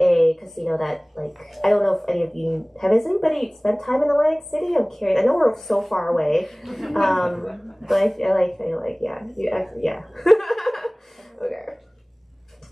a casino that like I don't know if any of you have has anybody spent time in Atlantic City. I'm curious. I know we're so far away, um, but I feel like feel like yeah, you actually, yeah. okay.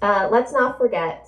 Uh, let's not forget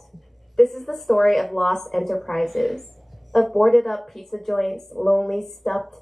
this is the story of lost enterprises, of boarded up pizza joints, lonely stuffed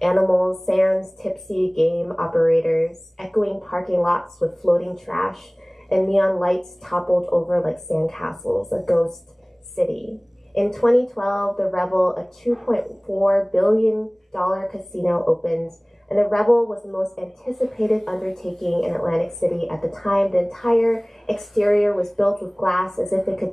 animals, sans tipsy game operators, echoing parking lots with floating trash, and neon lights toppled over like sandcastles, a ghost city. In 2012, The Revel, a $2.4 billion casino, opened and the Revel was the most anticipated undertaking in Atlantic City at the time. The entire exterior was built with glass as if it could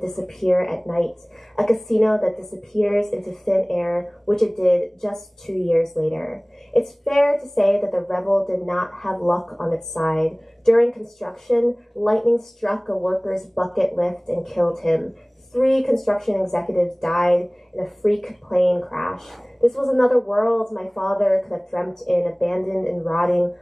disappear at night, a casino that disappears into thin air, which it did just two years later. It's fair to say that the Revel did not have luck on its side. During construction, lightning struck a worker's bucket lift and killed him. Three construction executives died in a freak plane crash. This was another world my father could have dreamt in, abandoned and rotting,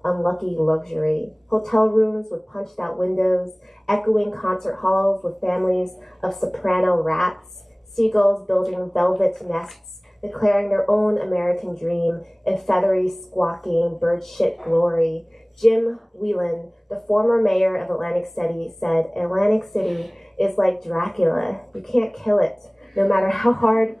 unlucky luxury. Hotel rooms with punched out windows, echoing concert halls with families of soprano rats, seagulls building velvet nests, declaring their own American dream in feathery, squawking, bird shit glory. Jim Whelan, the former mayor of Atlantic City, said Atlantic City is like Dracula. You can't kill it, no matter how hard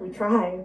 we try.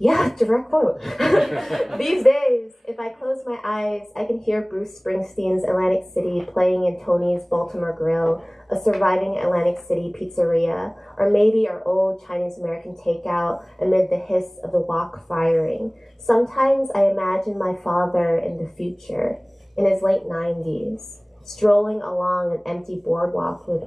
Yeah, direct quote. These days, if I close my eyes, I can hear Bruce Springsteen's Atlantic City playing in Tony's Baltimore Grill, a surviving Atlantic City pizzeria, or maybe our old Chinese American takeout amid the hiss of the wok firing. Sometimes I imagine my father in the future, in his late 90s, strolling along an empty boardwalk with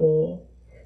me.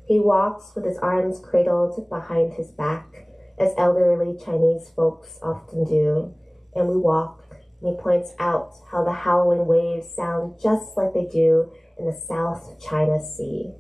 He walks with his arms cradled behind his back as elderly Chinese folks often do, and we walk, and he points out how the howling waves sound just like they do in the South China Sea.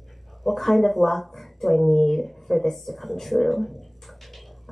What kind of luck do I need for this to come true?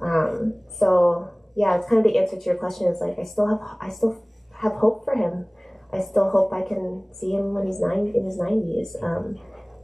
Um, so yeah, it's kind of the answer to your question is like I still have I still have hope for him. I still hope I can see him when he's nine in his nineties. Um,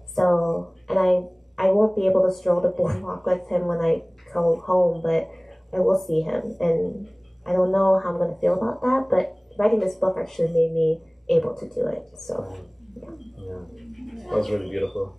so and I I won't be able to stroll the boardwalk with him when I go home, but I will see him. And I don't know how I'm going to feel about that, but writing this book actually made me able to do it. So, yeah. yeah. That was really beautiful.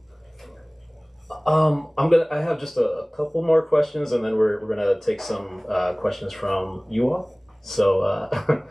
Um, I'm gonna. I have just a, a, couple more questions, and then we're, we're gonna take some uh, questions from you all. So, uh,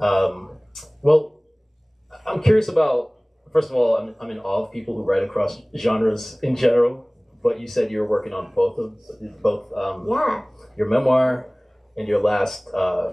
um, well, I'm curious about. First of all, I'm, I'm in awe of people who write across genres in general but you said you were working on both of both um, yeah your memoir and your last uh,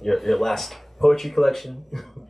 your your last poetry collection,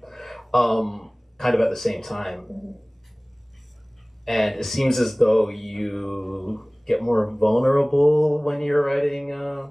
um, kind of at the same time. And it seems as though you get more vulnerable when you're writing uh,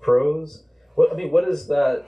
prose. What I mean, what is that?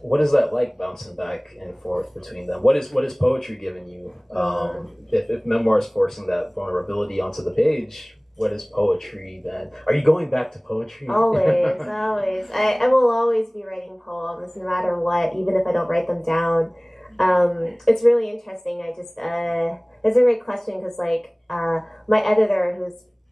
What is that like bouncing back and forth between them? What is what is poetry giving you? Um, if, if memoir is forcing that vulnerability onto the page, what is poetry then? Are you going back to poetry? Always, always. I, I will always be writing poems no matter what, even if I don't write them down. Um, it's really interesting. I just, uh, it's a great question because, like, uh, my editor, who's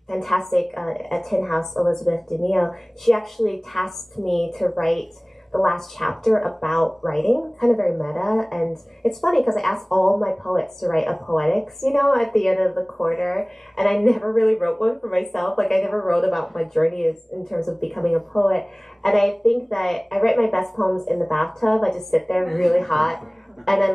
fantastic uh, at Tin House, Elizabeth DeMeo, she actually tasked me to write the last chapter about writing, kind of very meta. And it's funny because I asked all my poets to write a poetics, you know, at the end of the quarter, and I never really wrote one for myself. Like I never wrote about my journey in terms of becoming a poet. And I think that I write my best poems in the bathtub. I just sit there really hot, and then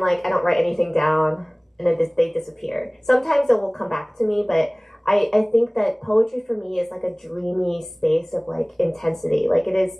like I don't write anything down, and then they disappear. Sometimes it will come back to me, but. I, I think that poetry for me is like a dreamy space of like intensity. Like it is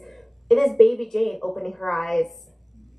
it is baby Jane opening her eyes,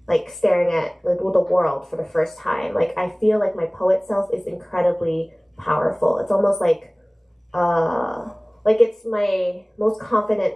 like staring at like the world for the first time. Like I feel like my poet self is incredibly powerful. It's almost like uh like it's my most confident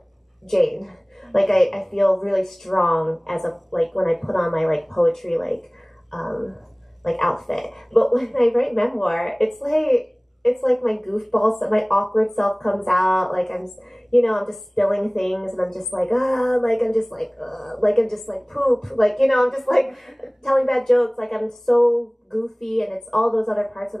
Jane. Like I, I feel really strong as a like when I put on my like poetry like um like outfit. But when I write memoir, it's like it's like my goofball my awkward self comes out. Like I'm you know, I'm just spilling things and I'm just like, ah, like I'm just like, uh, like I'm just like poop, like, you know, I'm just like telling bad jokes, like I'm so goofy and it's all those other parts of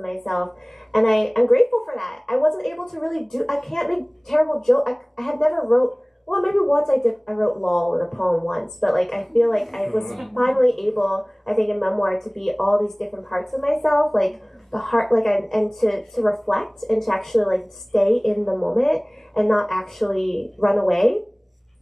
myself. And I, I'm grateful for that. I wasn't able to really do, I can't make terrible jokes. I, I had never wrote, well, maybe once I did, I wrote lol in a poem once, but like, I feel like I was finally able, I think in memoir to be all these different parts of myself, like the heart, like, I, and to, to reflect and to actually like stay in the moment and not actually run away.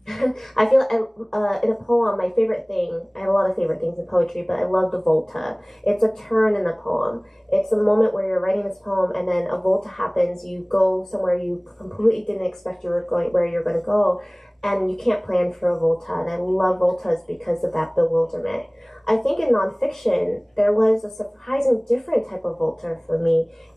I feel uh, in a poem, my favorite thing, I have a lot of favorite things in poetry, but I love the volta. It's a turn in the poem. It's a moment where you're writing this poem and then a volta happens. You go somewhere you completely didn't expect you were going, where you're going to go, and you can't plan for a volta. And I love voltas because of that bewilderment. I think in nonfiction, there was a surprising different type of volta for me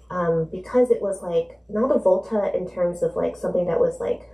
um, because it was like not a volta in terms of like something that was like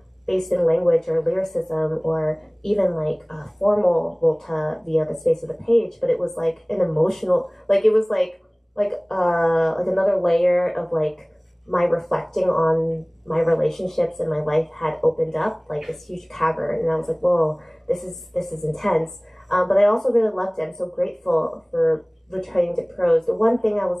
based in language or lyricism or even like a formal volta via the space of the page, but it was like an emotional, like it was like like uh like another layer of like my reflecting on my relationships and my life had opened up like this huge cavern and I was like, whoa, this is this is intense. Um, but I also really loved it. I'm so grateful for returning to prose. The one thing I will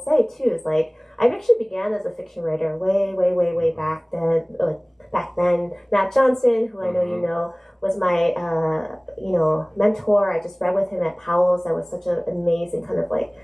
say too is like I actually began as a fiction writer way, way, way, way back then, like back then. Matt Johnson, who I know mm-hmm. you know, was my uh, you know mentor. I just read with him at Powell's. That was such an amazing kind of like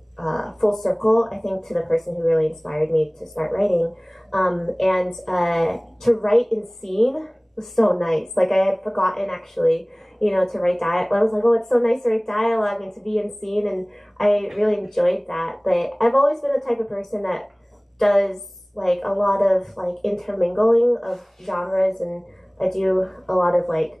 uh, full circle. I think to the person who really inspired me to start writing. Um, and uh, to write in scene was so nice. Like I had forgotten actually, you know, to write dialogue. I was like, oh, it's so nice to write dialogue and to be in scene, and I really enjoyed that. But I've always been the type of person that does like a lot of like intermingling of genres and I do a lot of like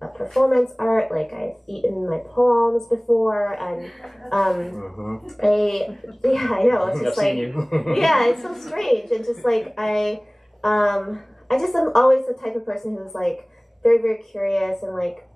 a performance art. Like I've eaten my palms before, and um, mm-hmm. I yeah, I know it's just like yeah, it's so strange and just like I um, I just am always the type of person who's like very very curious and like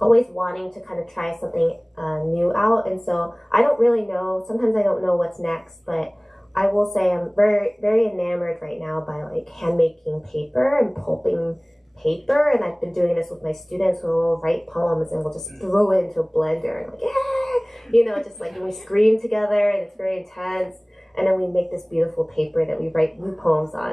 always wanting to kind of try something uh, new out. And so I don't really know. Sometimes I don't know what's next, but I will say I'm very, very enamored right now by like hand making paper and pulping paper. And I've been doing this with my students who will write poems and we'll just mm. throw it into a blender and like, yeah, you know, just like we scream together and it's very intense. And then we make this beautiful paper that we write new poems on.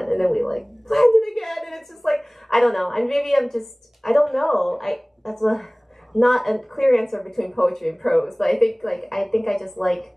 And then we like blend it again. And it's just like, I don't know. And maybe I'm just, I don't know. I, that's a, not a clear answer between poetry and prose, but I think like, I think I just like,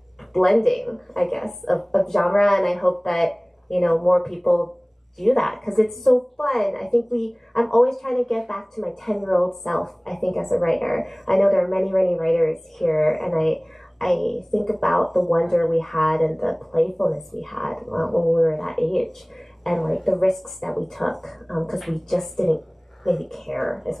blending, I guess, of, of genre. And I hope that, you know, more people do that because it's so fun. I think we, I'm always trying to get back to my 10 year old self, I think, as a writer. I know there are many, many writers here, and I, I think about the wonder we had and the playfulness we had uh, when we were that age and like the risks that we took because um, we just didn't maybe care as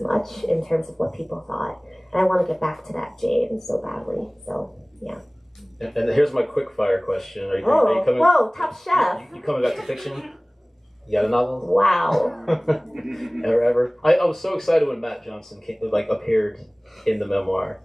much in terms of what people thought. And I want to get back to that, Jane, so badly. So, yeah. And, and here's my quick fire question: Are you, oh, are you coming? Whoa, Top Chef! You, you, coming back to fiction? You got a novel? Wow. ever, ever. I, I was so excited when Matt Johnson came, like appeared in the memoir,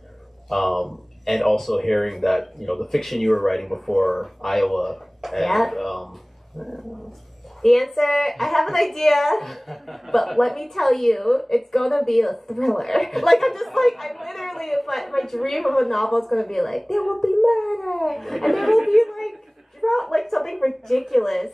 um, and also hearing that you know the fiction you were writing before Iowa. And, yep. Um, the answer, I have an idea, but let me tell you, it's gonna be a thriller. Like I'm just like I literally, my, my dream of a novel is gonna be like there will be murder and there will be like like something ridiculous,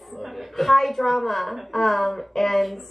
high drama, um, and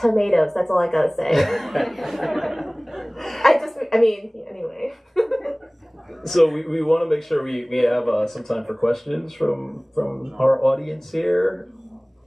tomatoes. That's all I gotta say. I just, I mean, anyway. so we, we want to make sure we, we have uh, some time for questions from from our audience here.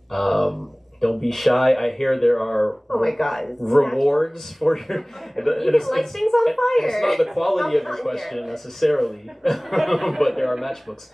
Um, don't be shy. I hear there are oh my god rewards for your. you can light things on fire. It's not the quality of your question here. necessarily, but there are matchbooks.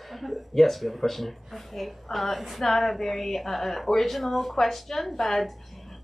Yes, we have a question here. Okay, uh, it's not a very uh, original question, but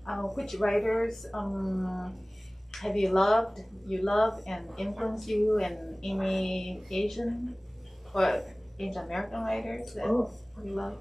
uh, which writers um, have you loved, you love, and influenced you, and any Asian or Asian American writers that oh. you love?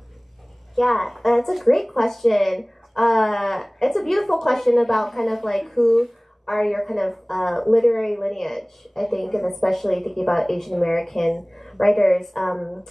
Yeah, that's a great question. Uh, it's a beautiful question about kind of like who are your kind of uh, literary lineage, I think, and especially thinking about Asian American writers. Um,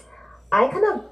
I kind of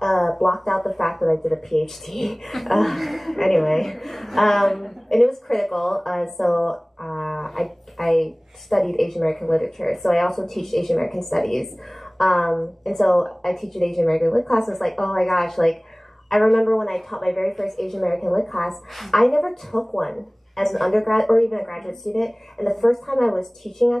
uh, blocked out the fact that I did a PhD. Uh, anyway, um, and it was critical. Uh, so uh, I I studied Asian American literature. So I also teach Asian American studies. Um, and so I teach an Asian American lit class. It's like, oh my gosh, like I remember when I taught my very first Asian American lit class, I never took one as an undergrad or even a graduate student. And the first time I was teaching a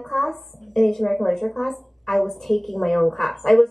class, an Asian American literature class, I was taking my own class. I was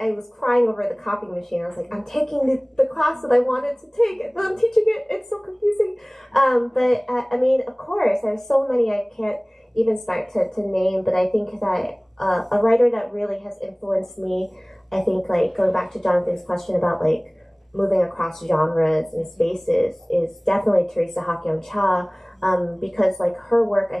I was crying over the copying machine. I was like, I'm taking the, the class that I wanted to take, but I'm teaching it. It's so confusing. Um, but uh, I mean, of course, there's so many I can't even start to, to name. But I think that uh, a writer that really has influenced me, I think, like going back to Jonathan's question about like moving across genres and spaces, is definitely Theresa Hak Kyung Cha um, because like her work i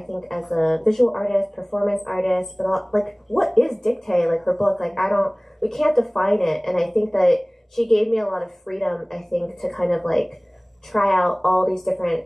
think as a visual artist performance artist but like what is Dictee like her book? Like i don't we can't define it and i think that she gave me a lot of freedom i think to kind of like try out all these different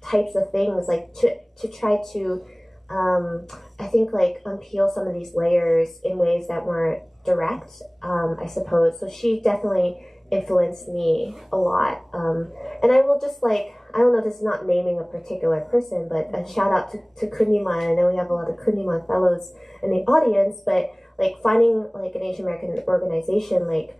types of things like to to try to um, i think like unpeel some of these layers in ways that weren't direct um, i suppose. So she definitely influenced me a lot um, and i will just like I don't know, this is not naming a particular person, but a shout out to, to Kundiman. I know we have a lot of Kundiman fellows in the audience, but like finding like an Asian American organization, like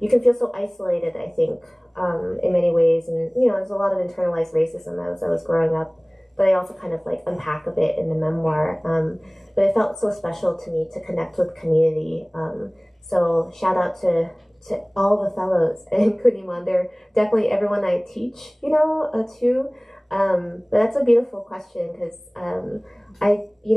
you can feel so isolated, I think, um, in many ways. And, you know, there's a lot of internalized racism as I was growing up, but I also kind of like unpack a bit in the memoir. Um, but it felt so special to me to connect with community. Um, so shout out to to all the fellows in Kundiman. They're definitely everyone I teach, you know, uh, too. Um, but that's a beautiful question because um, I, you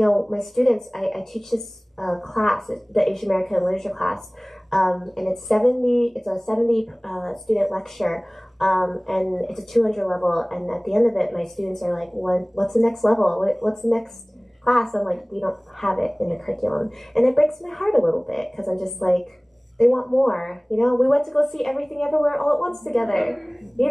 know, my students, I, I teach this uh, class, the Asian American Literature class, um, and it's 70, it's a 70 uh, student lecture. Um, and it's a 200 level, and at the end of it, my students are like, "What? What's the next level? What, what's the next class?" I'm like, "We don't have it in the curriculum," and it breaks my heart a little bit because I'm just like, they want more. You know, we went to go see everything everywhere all at once together. You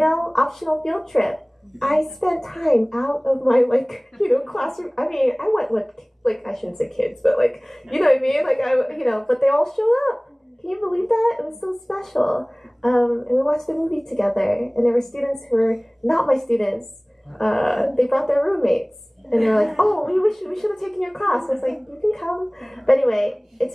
know, optional field trip. I spent time out of my like, you know, classroom. I mean, I went with like I shouldn't say kids, but like, you know what I mean? Like I, you know, but they all showed up. Can you believe that? It was so special. Um, and we watched the movie together, and there were students who were not my students. Uh, they brought their roommates, and they're like, "Oh, we wish we should have taken your class." I was like, "You can come." But anyway, it's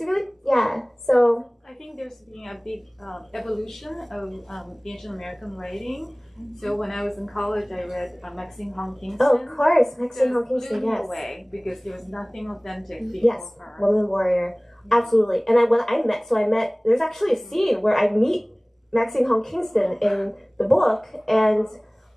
really yeah. So I think there's been a big uh, evolution of um, Asian American writing. So when I was in college, I read uh, Maxine Hong Kingston. oh, of course, Maxine Hong Kingston, yes. away because there was nothing authentic before Yes, her. woman warrior, absolutely. And I when I met, so I met. There's actually a scene where I meet Maxine Hong Kingston in the book, and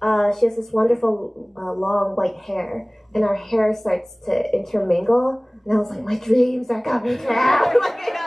uh, she has this wonderful uh, long white hair, and our hair starts to intermingle. And I was like, my dreams are coming true. like, you know, like!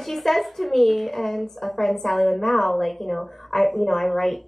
And she says to me and a friend Sally and Mal, like, you know, I, you know, I write,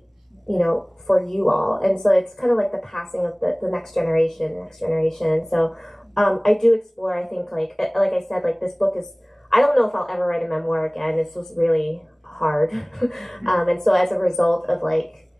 you know, for you all, and so it's kind of like the passing of the, the next generation, next generation. So um, I do explore. I think like uh, like I said, like this book is. I don't know if I'll ever write a memoir again. This was really hard, um, and so as a result of like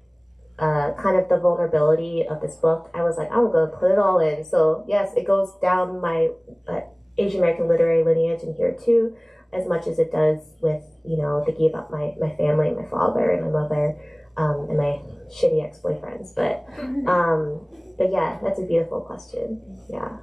uh, kind of the vulnerability of this book, I was like, I'm gonna put it all in. So yes, it goes down my uh, Asian American literary lineage in here too, as much as it does with you know thinking about my my family, my father and my mother, um, and my shitty ex boyfriends. But um, but yeah, that's a beautiful question. Yeah.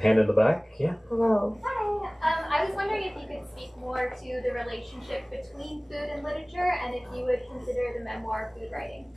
Hand in the back. Yeah. Hello. Hi. Um, I was wondering if you could speak more to the relationship between food and literature, and if you would consider the memoir food writing.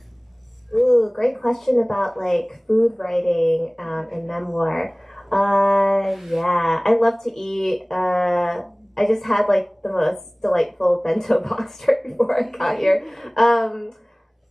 Ooh, great question about like food writing um, and memoir. Uh, yeah, I love to eat. Uh, I just had like the most delightful bento box right before I got here, um,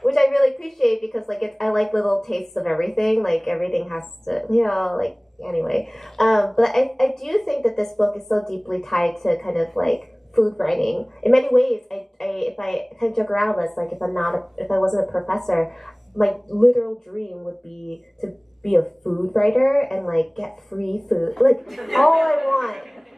which I really appreciate because like it's I like little tastes of everything. Like everything has to, you know, like anyway. Um, but I I do think that this book is so deeply tied to kind of like food writing in many ways. I, I if I kind of joke around this, like if I'm not a, if I wasn't a professor, my literal dream would be to be a food writer and like get free food. Like all I want,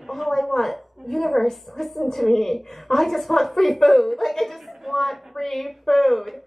all I want, universe, listen to me. I just want free food. Like I just want free food.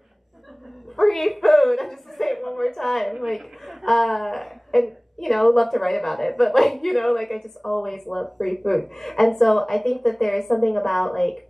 Free food. I'm just gonna say it one more time. Like uh and you know, love to write about it, but like, you know, like I just always love free food. And so I think that there is something about like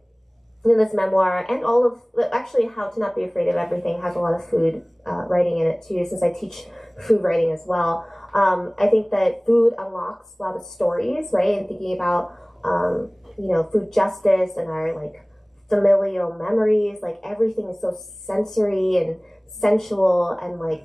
in this memoir and all of actually how to not be afraid of everything has a lot of food uh, writing in it too since i teach food writing as well. Um, i think that food unlocks a lot of stories right? And thinking about um, you know food justice and our like familial memories like everything is so sensory and sensual and like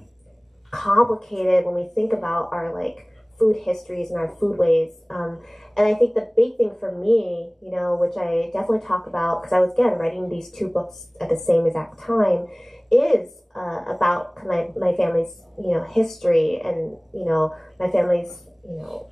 complicated when we think about our like food histories and our foodways. Um, and I think the big thing for me, you know, which I definitely talk about because I was again writing these two books at the same exact time, is uh, about my my family's you know history and you know my family's you know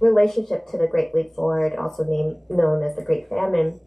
relationship to the Great Leap Forward, also named known as the Great Famine,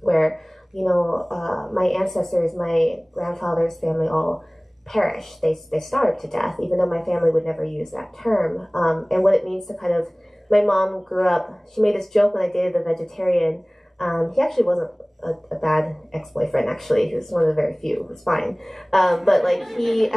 where you know uh, my ancestors, my grandfather's family all perished. They they starved to death, even though my family would never use that term. Um, and what it means to kind of my mom grew up. She made this joke when I dated a vegetarian. Um, he actually wasn't a, a, bad ex-boyfriend. Actually, he was one of the very few. It was fine. Um, but like he,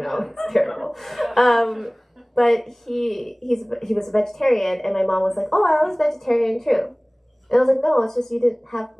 no, it's terrible. Um, but he he's he was a vegetarian, and my mom was like, "Oh, I was vegetarian too," and I was like, "No, it's just you didn't have."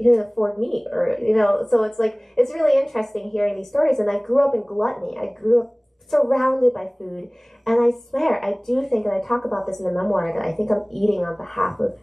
Afford meat, or you know, so it's like it's really interesting hearing these stories. And I grew up in gluttony. I grew up surrounded by food, and I swear, I do think, and I talk about this in the memoir, that I think I'm eating on behalf of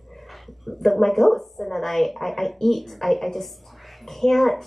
the, my ghosts, and that I, I, I eat. I, I just can't.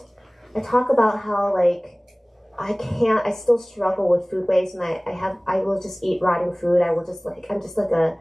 I talk about how, like, I can't, I still struggle with food waste, and I, I have, I will just eat rotting food. I will just, like, I'm just like a,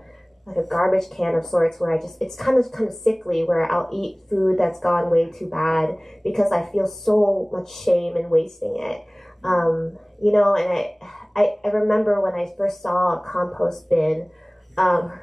like a garbage can of sorts where I just it's kind of kind of sickly where I'll eat food that's gone way too bad because I feel so much shame in wasting it. Um, you know, and I, I I remember when I first saw a compost bin, um,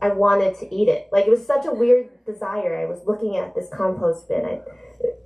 I wanted to eat it. Like it was such a weird desire. I was looking at this compost bin. I,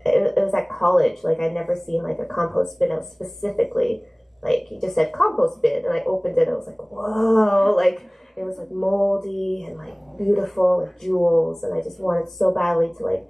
it, it was at college. Like I'd never seen like a compost bin. Specifically like he just said compost bin, and I opened it. I was like, whoa! Like it was like moldy and like beautiful, like jewels, and I just wanted so badly to like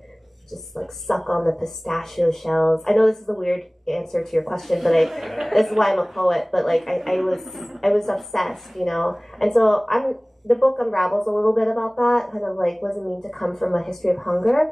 just like suck on the pistachio shells. I know this is a weird answer to your question, but I this is why I'm a poet. But like I, I was I was obsessed, you know. And so I'm the book unravels a little bit about that, kind of like what does it mean to come from a history of hunger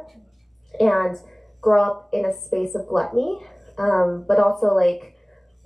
and grow up in a space of gluttony, um, but also like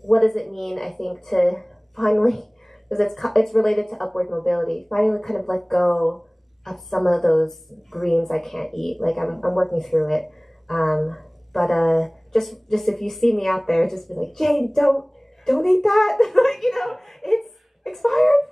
what does it mean? I think to finally because it's it's related to upward mobility. Finally, kind of let go of some of those greens I can't eat. Like I'm, I'm working through it. Um, but uh, just just if you see me out there, just be like, Jane, don't don't eat that. like you know, it's expired.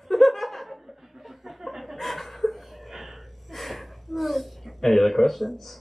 Any other questions?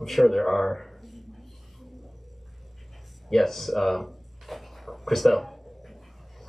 I'm sure there are. Yes, um, Christelle.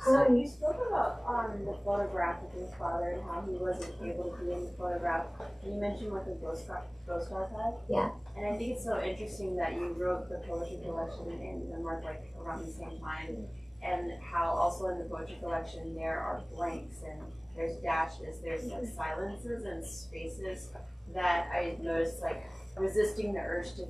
So you spoke about um, the photograph of your father and how he wasn't able to be in the photograph. And you mentioned what the ghost, ghost archive. Yeah. And I think it's so interesting that you wrote the poetry collection in Denmark like around the same time, and how also in the poetry collection there are blanks and there's dashes, there's like silences and spaces that I noticed like resisting the urge to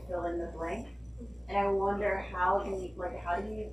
fill in the blank. And I wonder how do you like how do you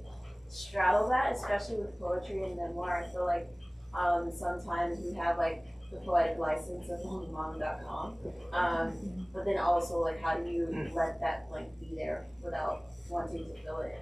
straddle that, especially with poetry and memoir. I feel like um, sometimes we have like the poetic license of mom.com, um, but then also like how do you let that like be there without wanting to fill it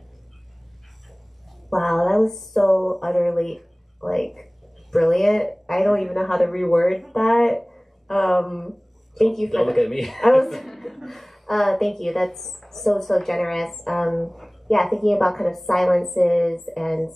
Wow, that was so utterly like brilliant. I don't even know how to reword that. Um, thank you for Don't look that. at me. I was, uh, thank you. That's so so generous. Um, yeah, thinking about kind of silences and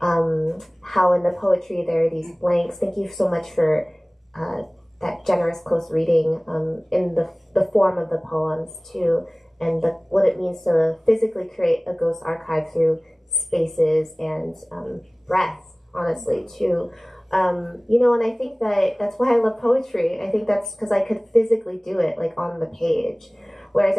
um, how in the poetry there are these blanks. Thank you so much for uh, that generous close reading um, in the the form of the poems too, and the, what it means to physically create a ghost archive through spaces and um, breath. Honestly, too. Um, you know, and I think that that's why I love poetry. I think that's because I could physically do it, like on the page. Whereas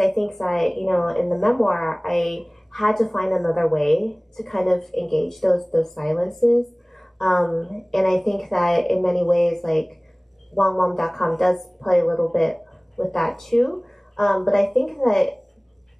I think that, you know, in the memoir, I had to find another way to kind of engage those those silences. Um, and I think that in many ways, like wangmom.com does play a little bit with that too. Um, but I think that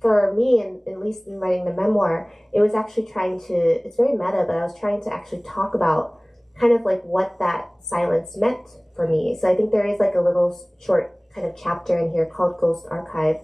for me, and at least in writing the memoir, it was actually trying to, it's very meta, but I was trying to actually talk about kind of like what that silence meant for me. So I think there is like a little short kind of chapter in here called Ghost Archive.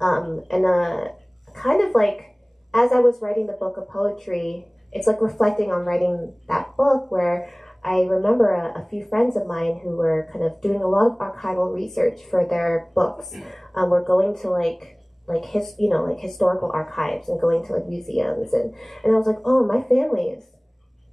Um, and a kind of like as I was writing the book of poetry, it's like reflecting on writing that book where I remember a, a, few friends of mine who were kind of doing a lot of archival research for their books. Um, were going to like like his you know like historical archives and going to like museums and and I was like, oh, my family is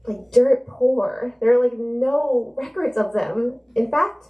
like dirt poor. There are like no records of them. In fact,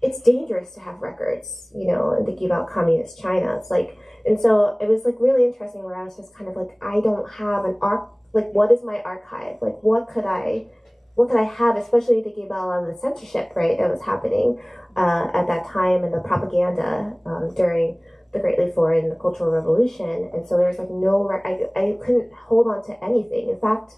it's dangerous to have records, you know, and thinking about communist China. It's like, and so it was like really interesting where I was just kind of like, I don't have an arc, like, what is my archive? Like, what could I, what could I have, especially thinking about a lot of the censorship, right, that was happening uh, at that time and the propaganda um, during the Great Leap Forward and the Cultural Revolution. And so there's like no, I, I couldn't hold on to anything. In fact,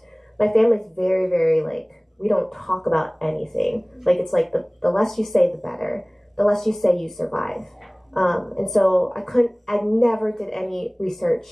my family's very, very like, we don't talk about anything. Like it's like the, the less you say, the better. The less you say, you survive. Um, and so I couldn't, I never did any research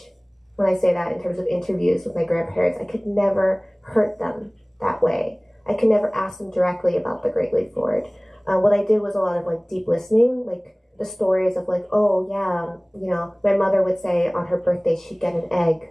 when I say that in terms of interviews with my grandparents. I could never hurt them that way. I could never ask them directly about the Great Leap Forward. Uh, what I did was a lot of like deep listening, like the stories of like, oh yeah, you know, my mother would say on her birthday she'd get an egg.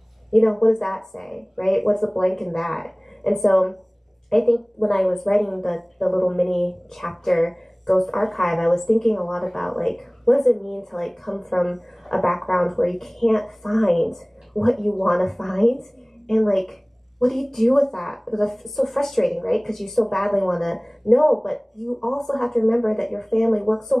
You know, what does that say, right? What's the blank in that? And so I think when I was writing the, the little mini chapter Ghost Archive, I was thinking a lot about like what does it mean to like come from a background where you can't find what you want to find and like what do you do with that? It's so frustrating, right? Because you so badly want to know, but you also have to remember that your family worked so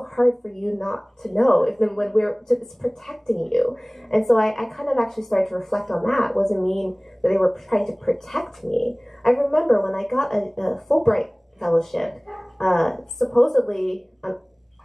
hard for you not to know. Even when we're just protecting you, and so I, I kind of actually started to reflect on that. It wasn't mean that they were trying to protect me. I remember when I got a, a Fulbright fellowship, uh, supposedly an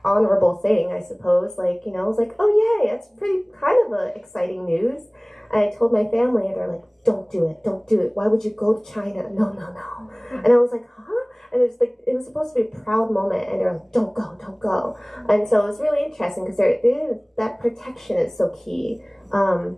honorable thing, I suppose. Like you know, I was like, oh yay, that's pretty kind of a exciting news. And I told my family, and they're like, don't do it, don't do it. Why would you go to China? No, no, no. And I was like, huh? And it's like it was supposed to be a proud moment, and they're like, "Don't go, don't go." And so it was really interesting because that protection is so key. Um,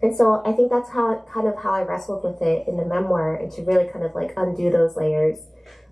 and so I think that's how kind of how I wrestled with it in the memoir, and to really kind of like undo those layers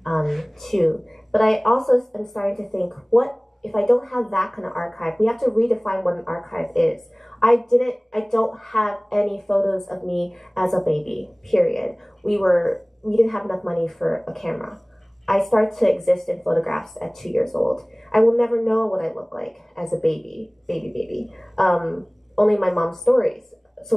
um, too. But I also am starting to think, what if I don't have that kind of archive? We have to redefine what an archive is. I didn't, I don't have any photos of me as a baby, period. We were, we didn't have enough money for a camera. I start to exist in photographs at two years old. I will never know what I look like as a baby, baby, baby. Um, only my mom's stories. So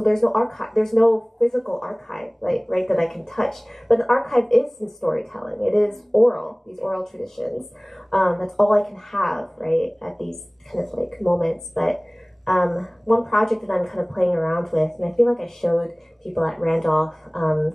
there's no archive, there's no physical archive, like right, that I can touch. But the archive is in storytelling. It is oral, these oral traditions. Um, that's all I can have, right, at these kind of like moments. But um, one project that I'm kind of playing around with, and I feel like I showed people at Randolph, um,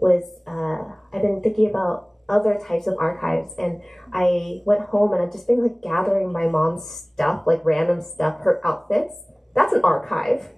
was uh, I've been thinking about other types of archives, and I went home and I've just been like gathering my mom's stuff, like random stuff, her outfits. That's an archive.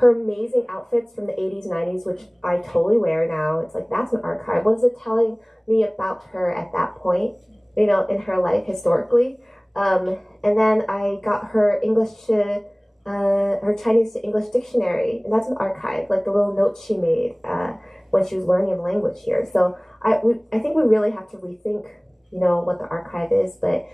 Her amazing outfits from the 80s, 90s, which I totally wear now. It's like that's an archive. What is it telling me about her at that point, you know, in her life historically? Um, and then I got her English to uh, her Chinese to English dictionary, and that's an archive, like the little notes she made uh, when she was learning the language here. So I, we, I think we really have to rethink, you know, what the archive is, but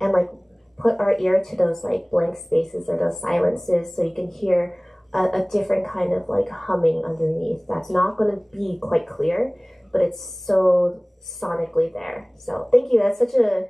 and like put our ear to those like blank spaces or those silences, so you can hear a, a different kind of like humming underneath. That's not going to be quite clear, but it's so sonically there. So thank you. That's such a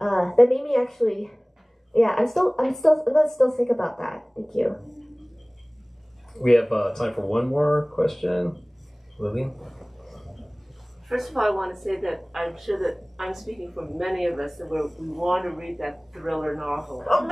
uh, that made me actually yeah, I'm still, I'm still, I'm still think about that. Thank you. We have uh, time for one more question. Lillian? First of all, I want to say that I'm sure that I'm speaking for many of us that we we want to read that thriller novel. um,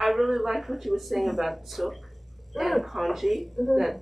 I really liked what you were saying about juk and congee, mm-hmm. that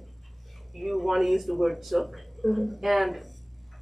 you want to use the word juk. Mm-hmm. And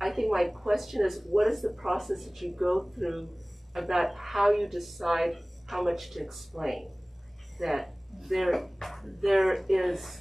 I think my question is what is the process that you go through about how you decide how much to explain? That there there is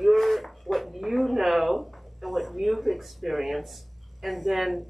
your what you know and what you've experienced and then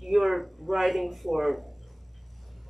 you're writing for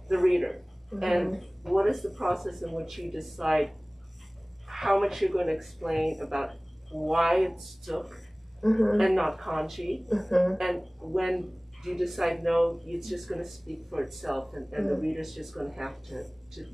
the reader. Mm-hmm. And what is the process in which you decide how much you're going to explain about why it took mm-hmm. and not congee. Mm-hmm. And when you decide no, it's just going to speak for itself, and, and mm-hmm. the reader's just going to have to to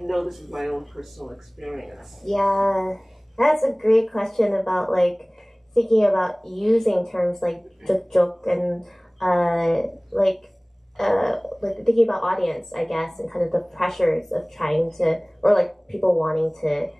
know this is my own personal experience. Yeah, that's a great question about like thinking about using terms like juk and uh, like uh, like thinking about audience, I guess, and kind of the pressures of trying to, or like people wanting to,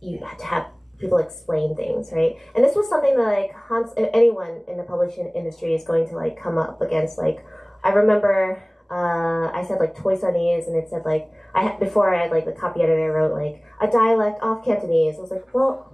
you have to have people explain things, right? And this was something that like Hans, anyone in the publishing industry is going to like come up against. Like, I remember uh, I said like Toisanese, and it said like I had before I had like the copy editor wrote like a dialect of Cantonese. I was like, well,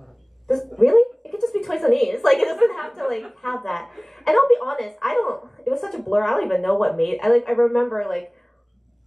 this really it could just be Toisanese. Like it doesn't have to like have that. And I'll be honest, I don't. It was such a blur. I don't even know what made. I like. I remember like.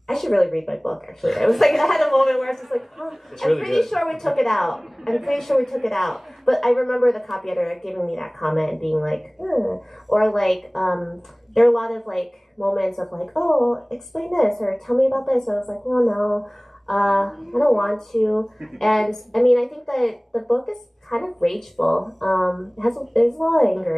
I should really read my book. Actually, I was like, I had a moment where I was just like, It's I'm really pretty good. sure we took it out. I'm pretty sure we took it out. But I remember the copy editor giving me that comment and being like, hmm. or like, um, there are a lot of like moments of like, oh, explain this or tell me about this. And I was like, oh no, uh, I don't want to. And I mean, I think that the book is kind of rageful. Um, it has there's a lot of anger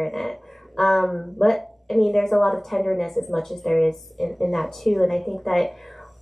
in it. Um, but I mean, there's a lot of tenderness as much as there is in, in that too. And I think that,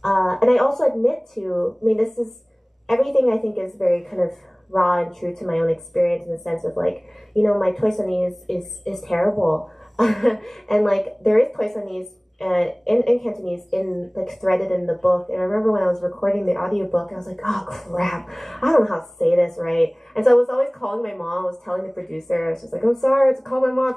uh, and I also admit to, I mean, this is everything I think is very kind of raw and true to my own experience in the sense of like, you know, my Toisanese is, is, is terrible. and like, there is Toisanese uh, in, in Cantonese in like threaded in the book. And I remember when I was recording the audiobook, I was like, oh crap, I don't know how to say this right. And so I was always calling my mom, I was telling the producer, I was just like, I'm sorry, to call my mom, I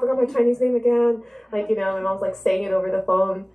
forgot my Chinese name again. Like, you know, my mom's like saying it over the phone.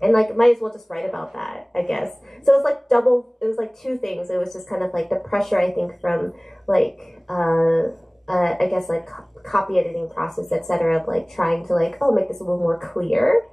And like, might as well just write about that, I guess. So it was like double, it was like two things. It was just kind of like the pressure, I think, from like, uh, uh, I guess like co- copy editing process, etc. Of like trying to like, oh, make this a little more clear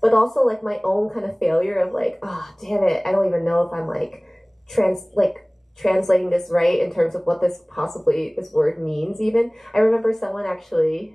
but also like my own kind of failure of like, oh damn it, I don't even know if I'm like trans like translating this right in terms of what this possibly this word means even. I remember someone actually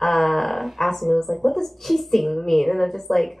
uh asked me, was like, what does chising mean? And I'm just like,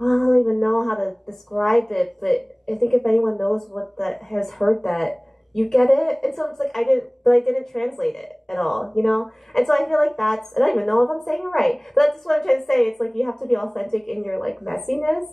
I don't even know how to describe it, but I think if anyone knows what that has heard that, you get it. And so it's like I didn't but I didn't translate it at all, you know? And so I feel like that's I don't even know if I'm saying it right. But that's just what I'm trying to say. It's like you have to be authentic in your like messiness.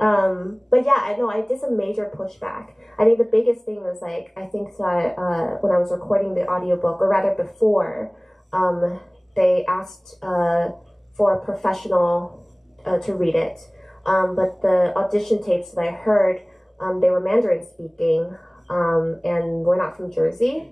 Um but yeah, I know I did some major pushback. I think the biggest thing was like I think that uh when I was recording the audiobook or rather before, um, they asked uh for a professional uh, to read it. Um, but the audition tapes that I heard, um, they were Mandarin speaking, um, and we're not from Jersey.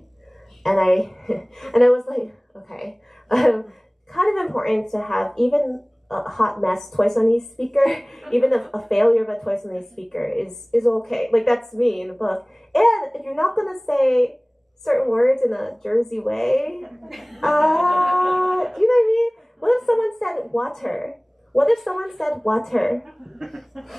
And I, and I was like, okay, um, kind of important to have even a hot mess Toisanese speaker, even a, a failure of a Toisanese speaker is is okay. Like that's me in the book. And if you're not gonna say certain words in a Jersey way, uh, you know what I mean? What if someone said water? What if someone said water?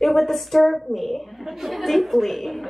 It would disturb me deeply.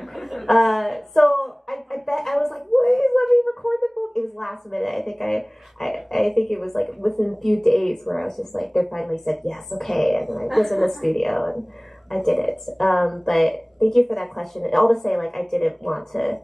Uh, so I, I bet I was like, please let me record the book. It was last minute. I think I, I, I think it was like within a few days where I was just like, they finally said yes, okay, and then I was in the studio and I did it. Um, but thank you for that question. And all to say, like, I didn't want to.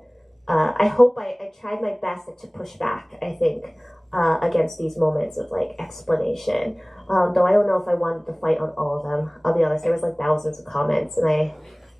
Uh, I hope I, I tried my best to push back. I think uh, against these moments of like explanation. Um, though I don't know if I wanted to fight on all of them. I'll be honest, there was like thousands of comments, and I,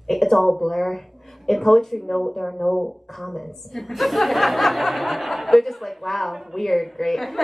it, it's all a blur. In poetry, no, there are no comments. They're just like, wow, weird, great.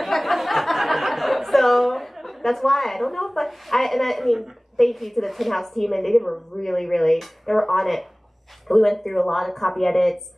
so that's why I don't know, but I and I, I mean, thank you to the Tin House team, and they were really, really, they were on it. We went through a lot of copy edits,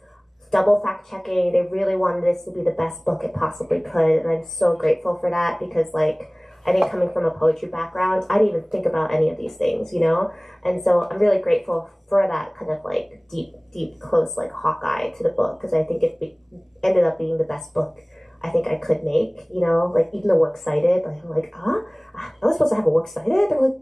double fact checking. They really wanted this to be the best book it possibly could, and I'm so grateful for that because, like, I think coming from a poetry background, I didn't even think about any of these things, you know? And so I'm really grateful for that kind of like deep, deep, close, like Hawkeye to the book because I think it be- ended up being the best book I think I could make, you know? Like, even though we're excited, like, I'm like, huh? I was supposed to have a work cited? They're like,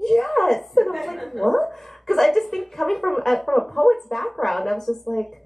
yes! And I was like, what? Because I just think coming from a, from a poet's background, I was just like,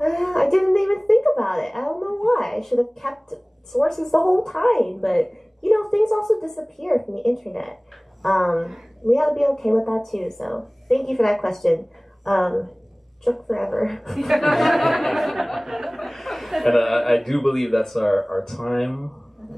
uh, I didn't even think about it. I don't know why. I should have kept sources the whole time, but you know, things also disappear from the internet. Um, we gotta be okay with that too. So thank you for that question. Um, took forever. And uh, I do believe that's our, our time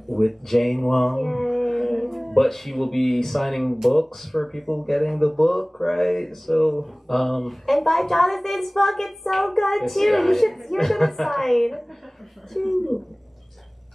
with Jane Wong. Yay. But she will be signing books for people getting the book, right? So, um, And buy Jonathan's book. It's so good too. You should. You're gonna sign. too.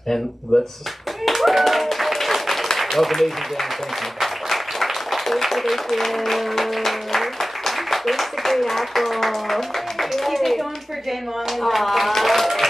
And let's. That was amazing, Jane. Thank you. Thank you. Thank you. Thanks to Green Apple. Keep it going for Jane Wong. and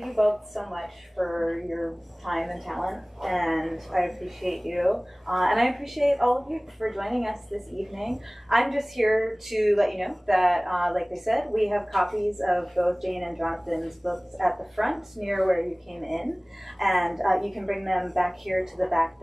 both so much for your time and talent, and I appreciate you. Uh, and I appreciate all of you for joining us this evening. I'm just here to let you know that, uh, like they said, we have copies of both Jane and Jonathan's books at the front near where you came in, and uh, you can bring them back here to the back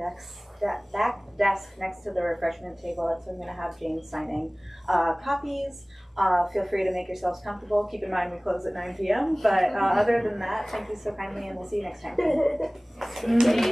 desk. Back desk next to the refreshment table. That's where I'm going to have Jane signing uh, copies. Uh, feel free to make yourselves comfortable. Keep in mind we close at 9 p.m. But uh, other than that, thank you so kindly, and we'll see you next time. Thank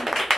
you.